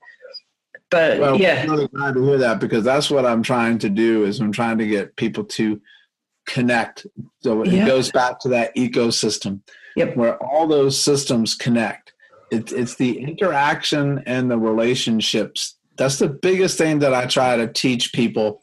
But Well, yeah, I'm really glad to hear that because that's what I'm trying to do is I'm trying to get people to connect. So it Yeah. goes back to that ecosystem Yep. where all those systems connect. It's it's the interaction and the relationships. That's the biggest thing that I try to teach people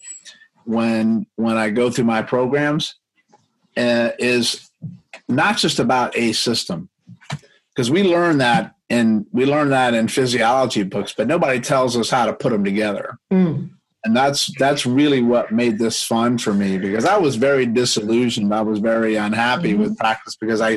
when when I go through my programs uh, is not just about a system because we learn that in we learn that in physiology books, but nobody tells us how to put them together. Mm. and that's that's really what made this fun for me because I was very disillusioned. I was very unhappy mm-hmm. with practice because I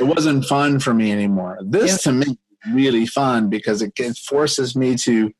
it wasn't fun for me anymore. This to me really fun because it, it forces me to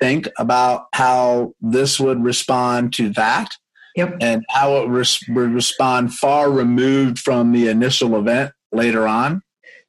think about how this would respond to that. Yep. And how it res- would respond far removed from the initial event later on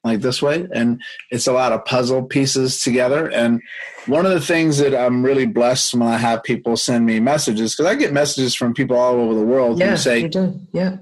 like this way. And it's a lot of puzzle pieces together. And one of the things that i'm really blessed when i have people send me messages because i get messages from people all over the world yeah, who say yeah.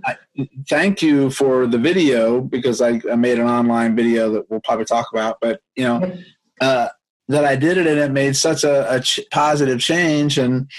Thank you for the video because I, I, made an online video that we'll probably talk about but you know uh, that i did it and it made such a, a ch- positive change. And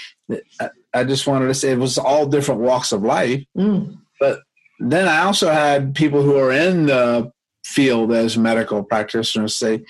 I, I, just wanted to say it was all different walks of life. Mm. but then i also had people who are in the field as medical practitioners say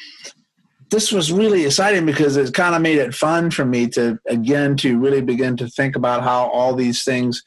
this was really exciting because it kind of made it fun for me to again to really begin to think about how all these things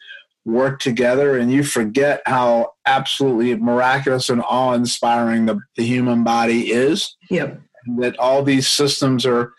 work together. And you forget how absolutely miraculous and awe-inspiring the, the human body is. Yep. That all these systems are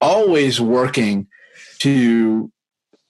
always working to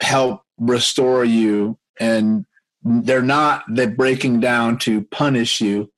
help restore you. And they're not they're breaking down to punish you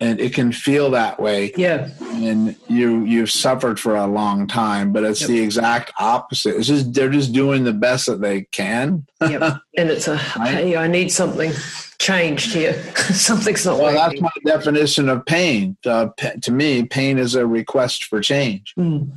and it can feel that way. Yeah. And you you've suffered for a long time, but it's yep. the exact opposite. It's just they're just doing the best that they can. yep. And it's a right? hey, I need something changed here. Something's not. Well, that's my definition of pain. Uh, to me, pain is a request for change. Mm.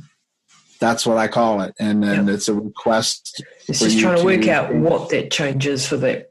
That's what I call it, and then yep. it's a request. It's just trying to work out what that change is for that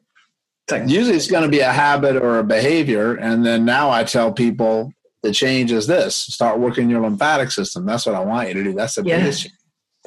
Usually it's going to be a habit or a behavior. And then now I tell people the change is this start working your lymphatic system. That's what I want you to do. That's the yeah. biggest change.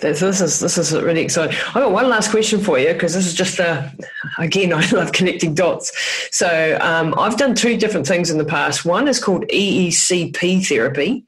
This, is this is really exciting. I've got one last question for you because this is just a again I love connecting dots. So um, I've done two different things in the past. One is called EECP therapy,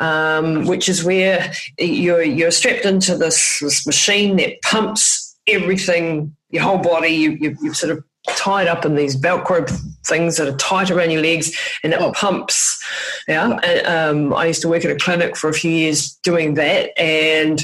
um, which is where you're you're strapped into this this machine that pumps everything, your whole body. You you, you sort of tied up in these Velcro things that are tight around your legs and it oh. pumps. Yeah. And, um, I used to work at a clinic for a few years doing that. And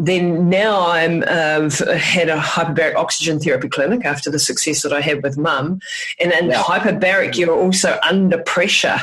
then now I'm uh, had a hyperbaric oxygen therapy clinic after the success that I had with mum. And in yeah. hyperbaric, you're also under pressure.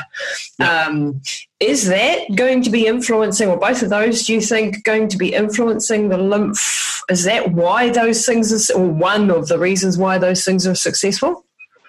Yeah. Um, is that going to be influencing, or both of those, do you think, going to be influencing the lymph? Is that why those things, are, or one of the reasons why those things are successful?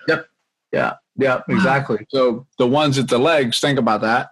Yep. Yeah. Yeah. Exactly. Wow. So the ones at the legs, think about that.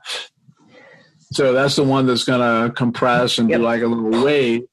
So that's the one that's going to compress and yep. do like a little wave.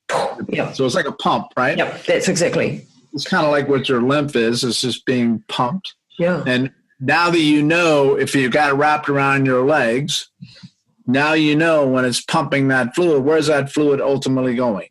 Yep. So it's like a pump, right? Yep. That's exactly. It's kind of like what your lymph is. It's just being pumped. Yeah. And now that you know if you've got it wrapped around your legs, now you know when it's pumping that fluid, where's that fluid ultimately going?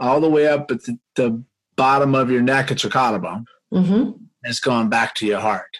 All the way up at the, the bottom of your neck at your collarbone. Mm-hmm. It's going back to your heart.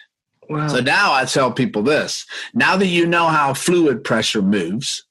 Wow. So now I tell people this now that you know how fluid pressure moves,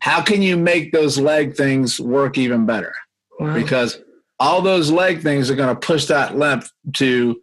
how can you make those leg things work even better? Wow. Because all those leg things are going to push that lymph to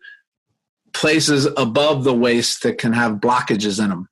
places above the waist that can have blockages in them.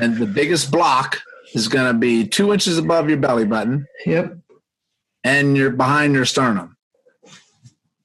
And the biggest block is going to be two inches above your belly button. Yep. And you're behind your sternum.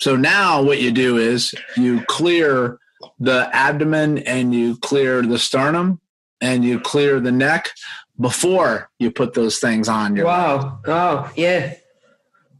So now what you do is you clear the abdomen and you clear the sternum and you clear the neck before you put those things on your wow oh yeah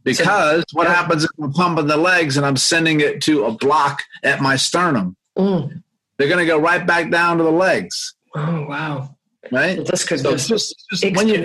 because so, what yeah. happens if I'm pumping the legs and I'm sending it to a block at my sternum? Mm. They're going to go right back down to the legs. Oh, wow. Right? this could so just, just, just when you,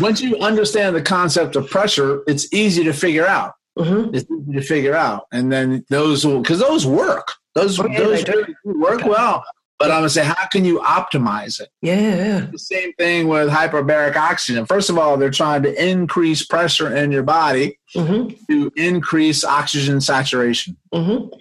once you understand the concept of pressure, it's easy to figure out. Mm-hmm. It's easy to figure out. And then those will, because those work. Those, oh, yeah, those really work well. But I'm gonna say, how can you optimize it? Yeah, yeah. The same thing with hyperbaric oxygen. First of all, they're trying to increase pressure in your body mm-hmm. to increase oxygen saturation. Mm-hmm.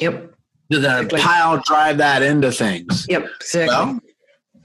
Yep. To the exactly. pile drive that into things. Yep. Exactly. Well,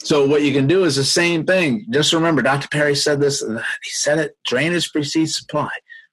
so what you can do is the same thing. Just remember, Dr. Perry said this. He said it: drainage precedes supply.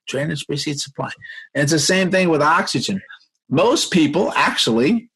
Drainage precedes supply. And it's the same thing with oxygen. Most people actually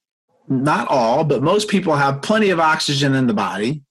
not all, but most people have plenty of oxygen in the body.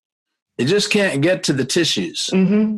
It just can't get to the tissues. Mm-hmm.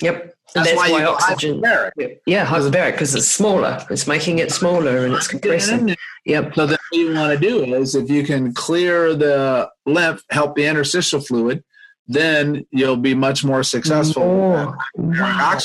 Yep. And that's, why why, oxygen. hyperbaric. Yeah, hyperbaric because it's smaller. It's making it smaller and it's compressing. Yep. So then what you want to do is if you can clear the lymph, help the interstitial fluid, then you'll be much more successful. More. Wow.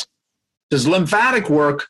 Because lymphatic work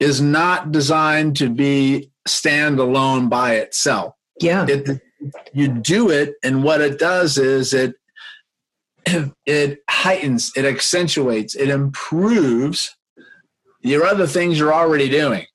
is not designed to be standalone by itself. Yeah. It you do it, and what it does is it it heightens, it accentuates, it improves your other things you're already doing.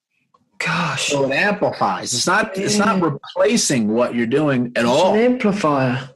Gosh. So it amplifies. It's not it's not replacing what you're doing at It's all. an amplifier.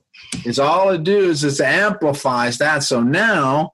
It's all it does is it amplifies that. So now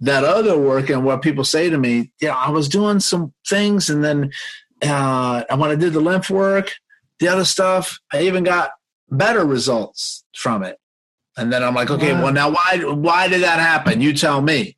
that other work and what people say to me, yeah, I was doing some things and then uh, and when I did the lymph work, the other stuff, I even got better results from it. And then I'm like, okay, Wow. well now why why did that happen? You tell me.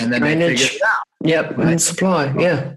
And then they Drainage. figure it out. Yep. And supply. Yeah.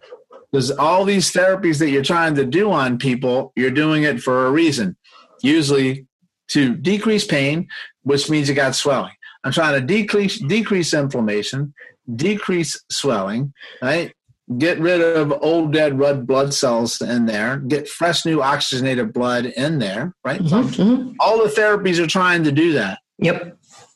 Because all these therapies that you're trying to do on people, you're doing it for a reason. Usually to decrease pain, which means you got swelling. I'm trying to decrease decrease inflammation, decrease swelling, right? Get rid of old dead red blood cells in there, get fresh new oxygenated blood in there, right? So Mhm, mhm. all the therapies are trying to do that. Yep.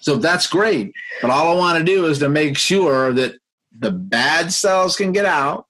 So that's great. But all I want to do is to make sure that the bad cells can get out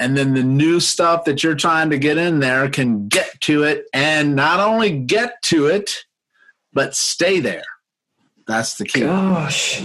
and then the new stuff that you're trying to get in there can get to it and not only get to it, but stay there. That's the key. Gosh.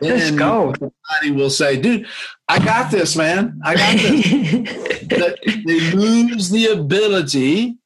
Let's go. Somebody will say, dude, I got this, man. I got this. they lose the ability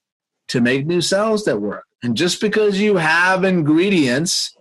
to make new cells that work. And just because you have ingredients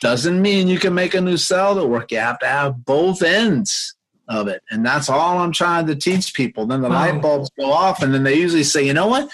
doesn't mean you can make a new cell that work. You have to have both ends of it. And that's all I'm trying to teach people. Then the Wow. light bulbs go off, and then they usually say, you know what?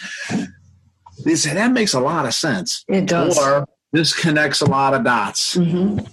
They say, that makes a lot of sense. it does. Or this connects a lot of dots. Mhm.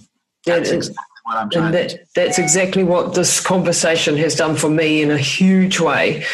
That's is- exactly what I'm trying and that, that's exactly what this conversation has done for me in a huge way.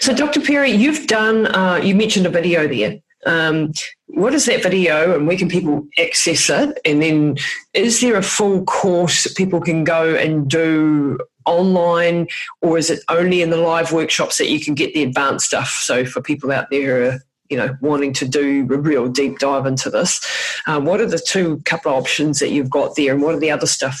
So, Dr. Perry, you've done, uh, you mentioned a video there. Um, what is that video and where can people access it? And then is there a full course that people can go and do online, or is it only in the live workshops that you can get the advanced stuff? So, for people out there, you know, wanting to do a real deep dive into this, um, what are the two couple of options that you've got there, and what are the other stuff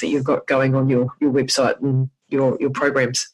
that you've got going on your your website and your your programs?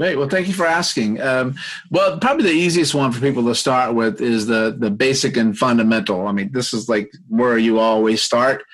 Great. Well, thank you for asking. Um, well, probably the easiest one for people to start with is the the basic and fundamental. I mean, this is like where you always start,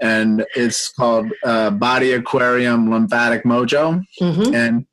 and it's called uh, Body Aquarium Lymphatic Mojo, Mm-hmm. and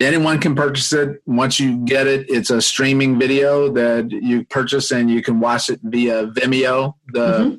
anyone can purchase it. Once you get it, it's a streaming video that you purchase, and you can watch it via Vimeo, the mm-hmm.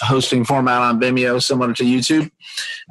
hosting format on Vimeo, similar to YouTube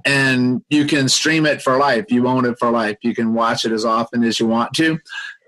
and you can stream it for life. You own it for life. You can watch it as often as you want to.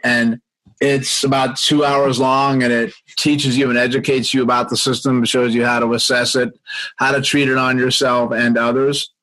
And it's about two hours long and it teaches you and educates you about the system, shows you how to assess it, how to treat it on yourself and others.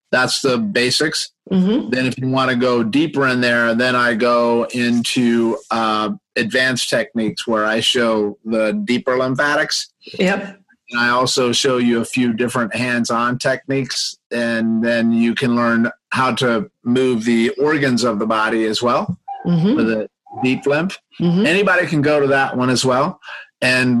That's the basics. Mm-hmm. Then, if you want to go deeper in there, then I go into uh, advanced techniques where I show the deeper lymphatics. Yep. And I also show you a few different hands on techniques, and then you can learn how to move the organs of the body as well Mm-hmm. for the deep lymph. Mm-hmm. Anybody can go to that one as well. And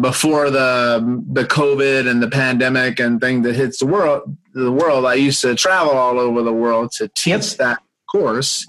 before the the COVID and the pandemic and thing that hits the world, the world, I used to travel all over the world to teach Yep. that course.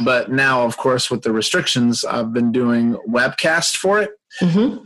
But now, of course, with the restrictions, I've been doing webcast for it. Mm-hmm.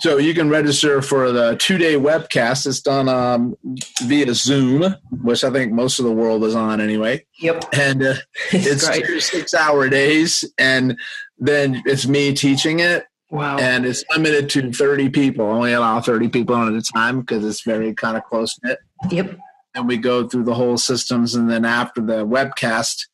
So you can register for the two day webcast. It's done um, via Zoom, which I think most of the world is on anyway. Yep. And uh, It's, it's two six hour days. And then it's me teaching it. Wow. And it's limited to 30 people. Only allow 30 people at a time because it's very kind of close knit. Yep. And we go through the whole systems. And then after the webcast,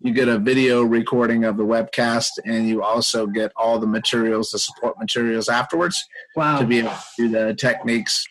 you get a video recording of the webcast and you also get all the materials, the support materials afterwards Wow. to be able to do the techniques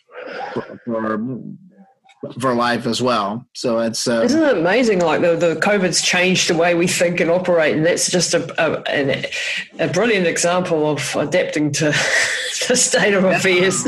for, for, for life as well. So it's uh, Isn't it amazing? Like the, the COVID's changed the way we think and operate, and that's just a a, a brilliant example of adapting to the state of affairs.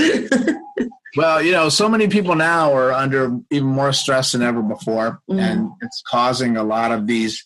well, you know, so many people now are under even more stress than ever before, Mm. and it's causing a lot of these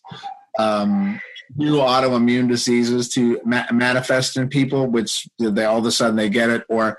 um, new autoimmune diseases to ma- manifest in people, which they all of a sudden they get it, or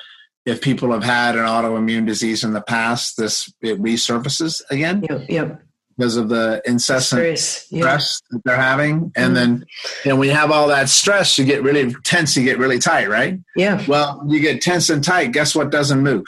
if people have had an autoimmune disease in the past, this it resurfaces again. Yep, yep. Because of the incessant Stress, stress that they're having, and then you know when you have all that stress, you get really tense, you get really tight, right? Yeah. Well, you get tense and tight. Guess what doesn't move?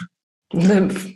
Lymph.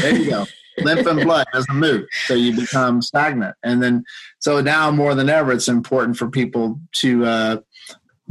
There you go. Lymph and blood doesn't move, so you become stagnant. And then, so now more than ever, it's important for people to uh,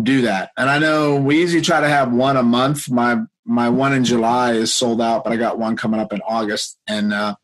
do that. And I know we usually try to have one a month. My my one in July is sold out, but I got one coming up in August. And uh,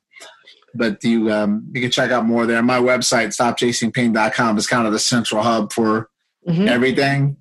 but you um, you can check out more there. My website stopchasingpain.com is kind of the central hub for Mhm. everything.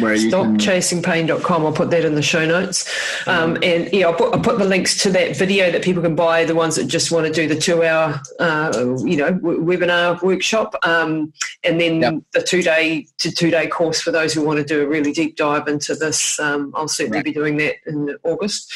Where you stopchasingpain.com. I'll put that in the show notes. Um, and yeah, I'll put, I'll put the links to that video that people can buy, the ones that just want to do the two hour, uh, you know, w- webinar workshop. Um, and then Yep. the two day to two day course for those who want to do a really deep dive into this. Um, I'll certainly Right. be doing that in August.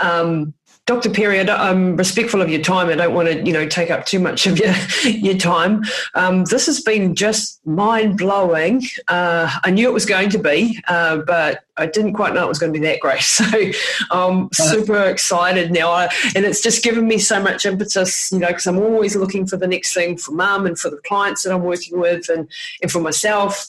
Um, Dr. Perry, I'm respectful of your time. I don't want to, you know, take up too much of your your time. Um, this has been just mind blowing. Uh, I knew it was going to be, uh, but I didn't quite know it was going to be that great. So I'm super excited now, I, and it's just given me so much impetus, you know, because I'm always looking for the next thing for mum and for the clients that I'm working with, and and for myself.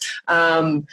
Um,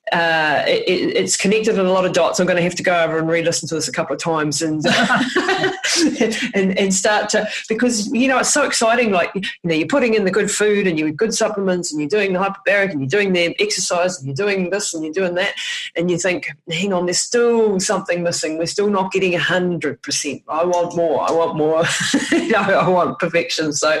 uh, it, it- it's connected in a lot of dots. I'm going to have to go over and re-listen to this a couple of times and and and start to because you know it's so exciting. Like you know, you're putting in the good food and you're good supplements, and you're doing the hyperbaric, and you're doing the exercise, and you're doing this, and you're doing that, and you think, hang on, there's still something missing. We're still not getting hundred percent. I want more. I want more. you know, I want perfection. So,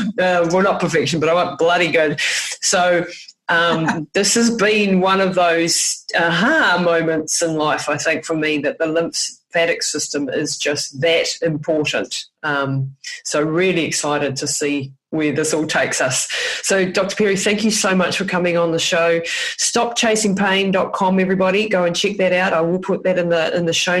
uh, well, not perfection, but I want bloody good. So um, this has been one of those aha moments in life, I think, for me, that the lymphatic system is just that important. Um, so, really excited to see where this all takes us. So, Dr. Perry, thank you so much for coming on the show. StopChasingPain.com, everybody. Go and check that out. I will put that in the in the show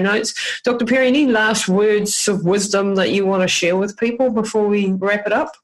notes. Dr. Perry, any last words of wisdom that you want to share with people before we wrap it up?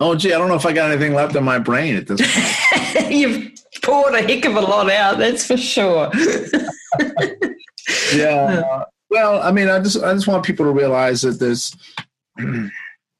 Oh, gee, I don't know if I got anything left in my brain at this point. You've poured a heck of a lot out, that's for sure. yeah. Well, I mean, I just I just want people to realize that there's you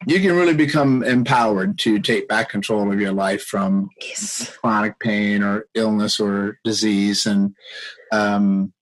can really become empowered to take back control of your life from yes. chronic pain or illness or disease, and um,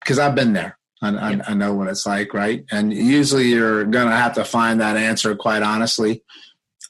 because I've been there. I, I, I know what it's like, right? And usually you're going to have to find that answer, quite honestly,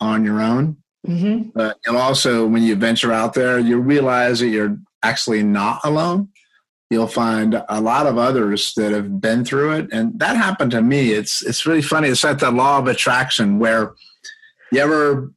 on your own. hmm But you'll also, when you venture out there, you realize that you're actually not alone. You'll find a lot of others that have been through it, and that happened to me. It's it's really funny. It's like the law of attraction where you ever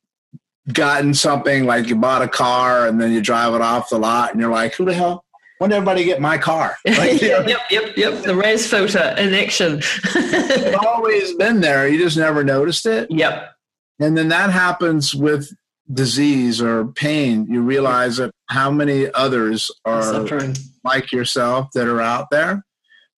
gotten something like you bought a car and then you drive it off the lot, and you're like, "Who the hell? When did everybody get my car?" Like, you know, yep, yep, yep. The RAS filter in action. it's always been there. You just never noticed it. yep. And then that happens with disease or pain. You realize that how many others are Suffering. like yourself that are out there.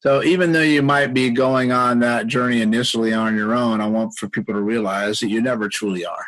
So even though you might be going on that journey initially on your own, I want for people to realize that you never truly are.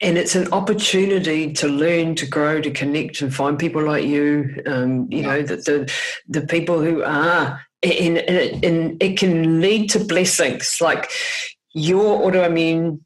And it's an opportunity to learn, to grow, to connect, and find people like you. Um, you know, the, the the people who are, and, and, it, and it can lead to blessings. Like your autoimmune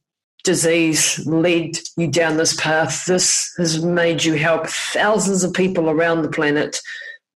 disease led you down this path. This has made you help thousands of people around the planet.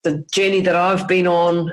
The journey that I've been on,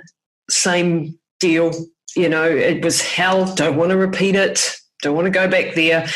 same deal. You know, it was hell. Don't want to repeat it. Don't want to go back there.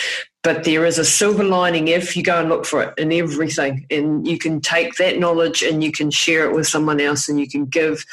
But there is a silver lining if you go and look for it in everything. And you can take that knowledge and you can share it with someone else and you can give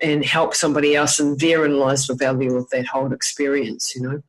and help somebody else. And therein lies the value of that whole experience, you know.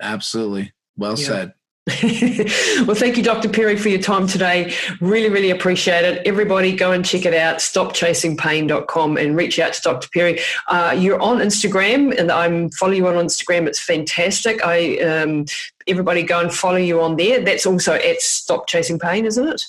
Absolutely. Well Yeah. said. well, thank you, Dr. Perry, for your time today. Really, really appreciate it. Everybody go and check it out, stopchasingpain.com and reach out to Dr. Perry. Uh, you're on Instagram and I'm follow you on Instagram. It's fantastic. I um, everybody go and follow you on there. That's also at Stop Chasing Pain, isn't it?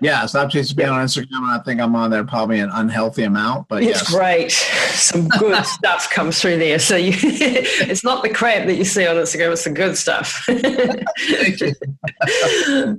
Yeah, stop chasing pain on Instagram. and I think I'm on there probably an unhealthy amount, but It's yes. great. Some good stuff comes through there. So you, it's not the crap that you see on Instagram, it's the good stuff.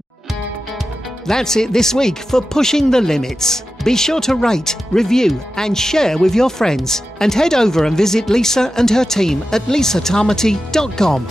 That's it this week for Pushing the Limits. Be sure to rate, review, and share with your friends. And head over and visit Lisa and her team at lisatamati.com.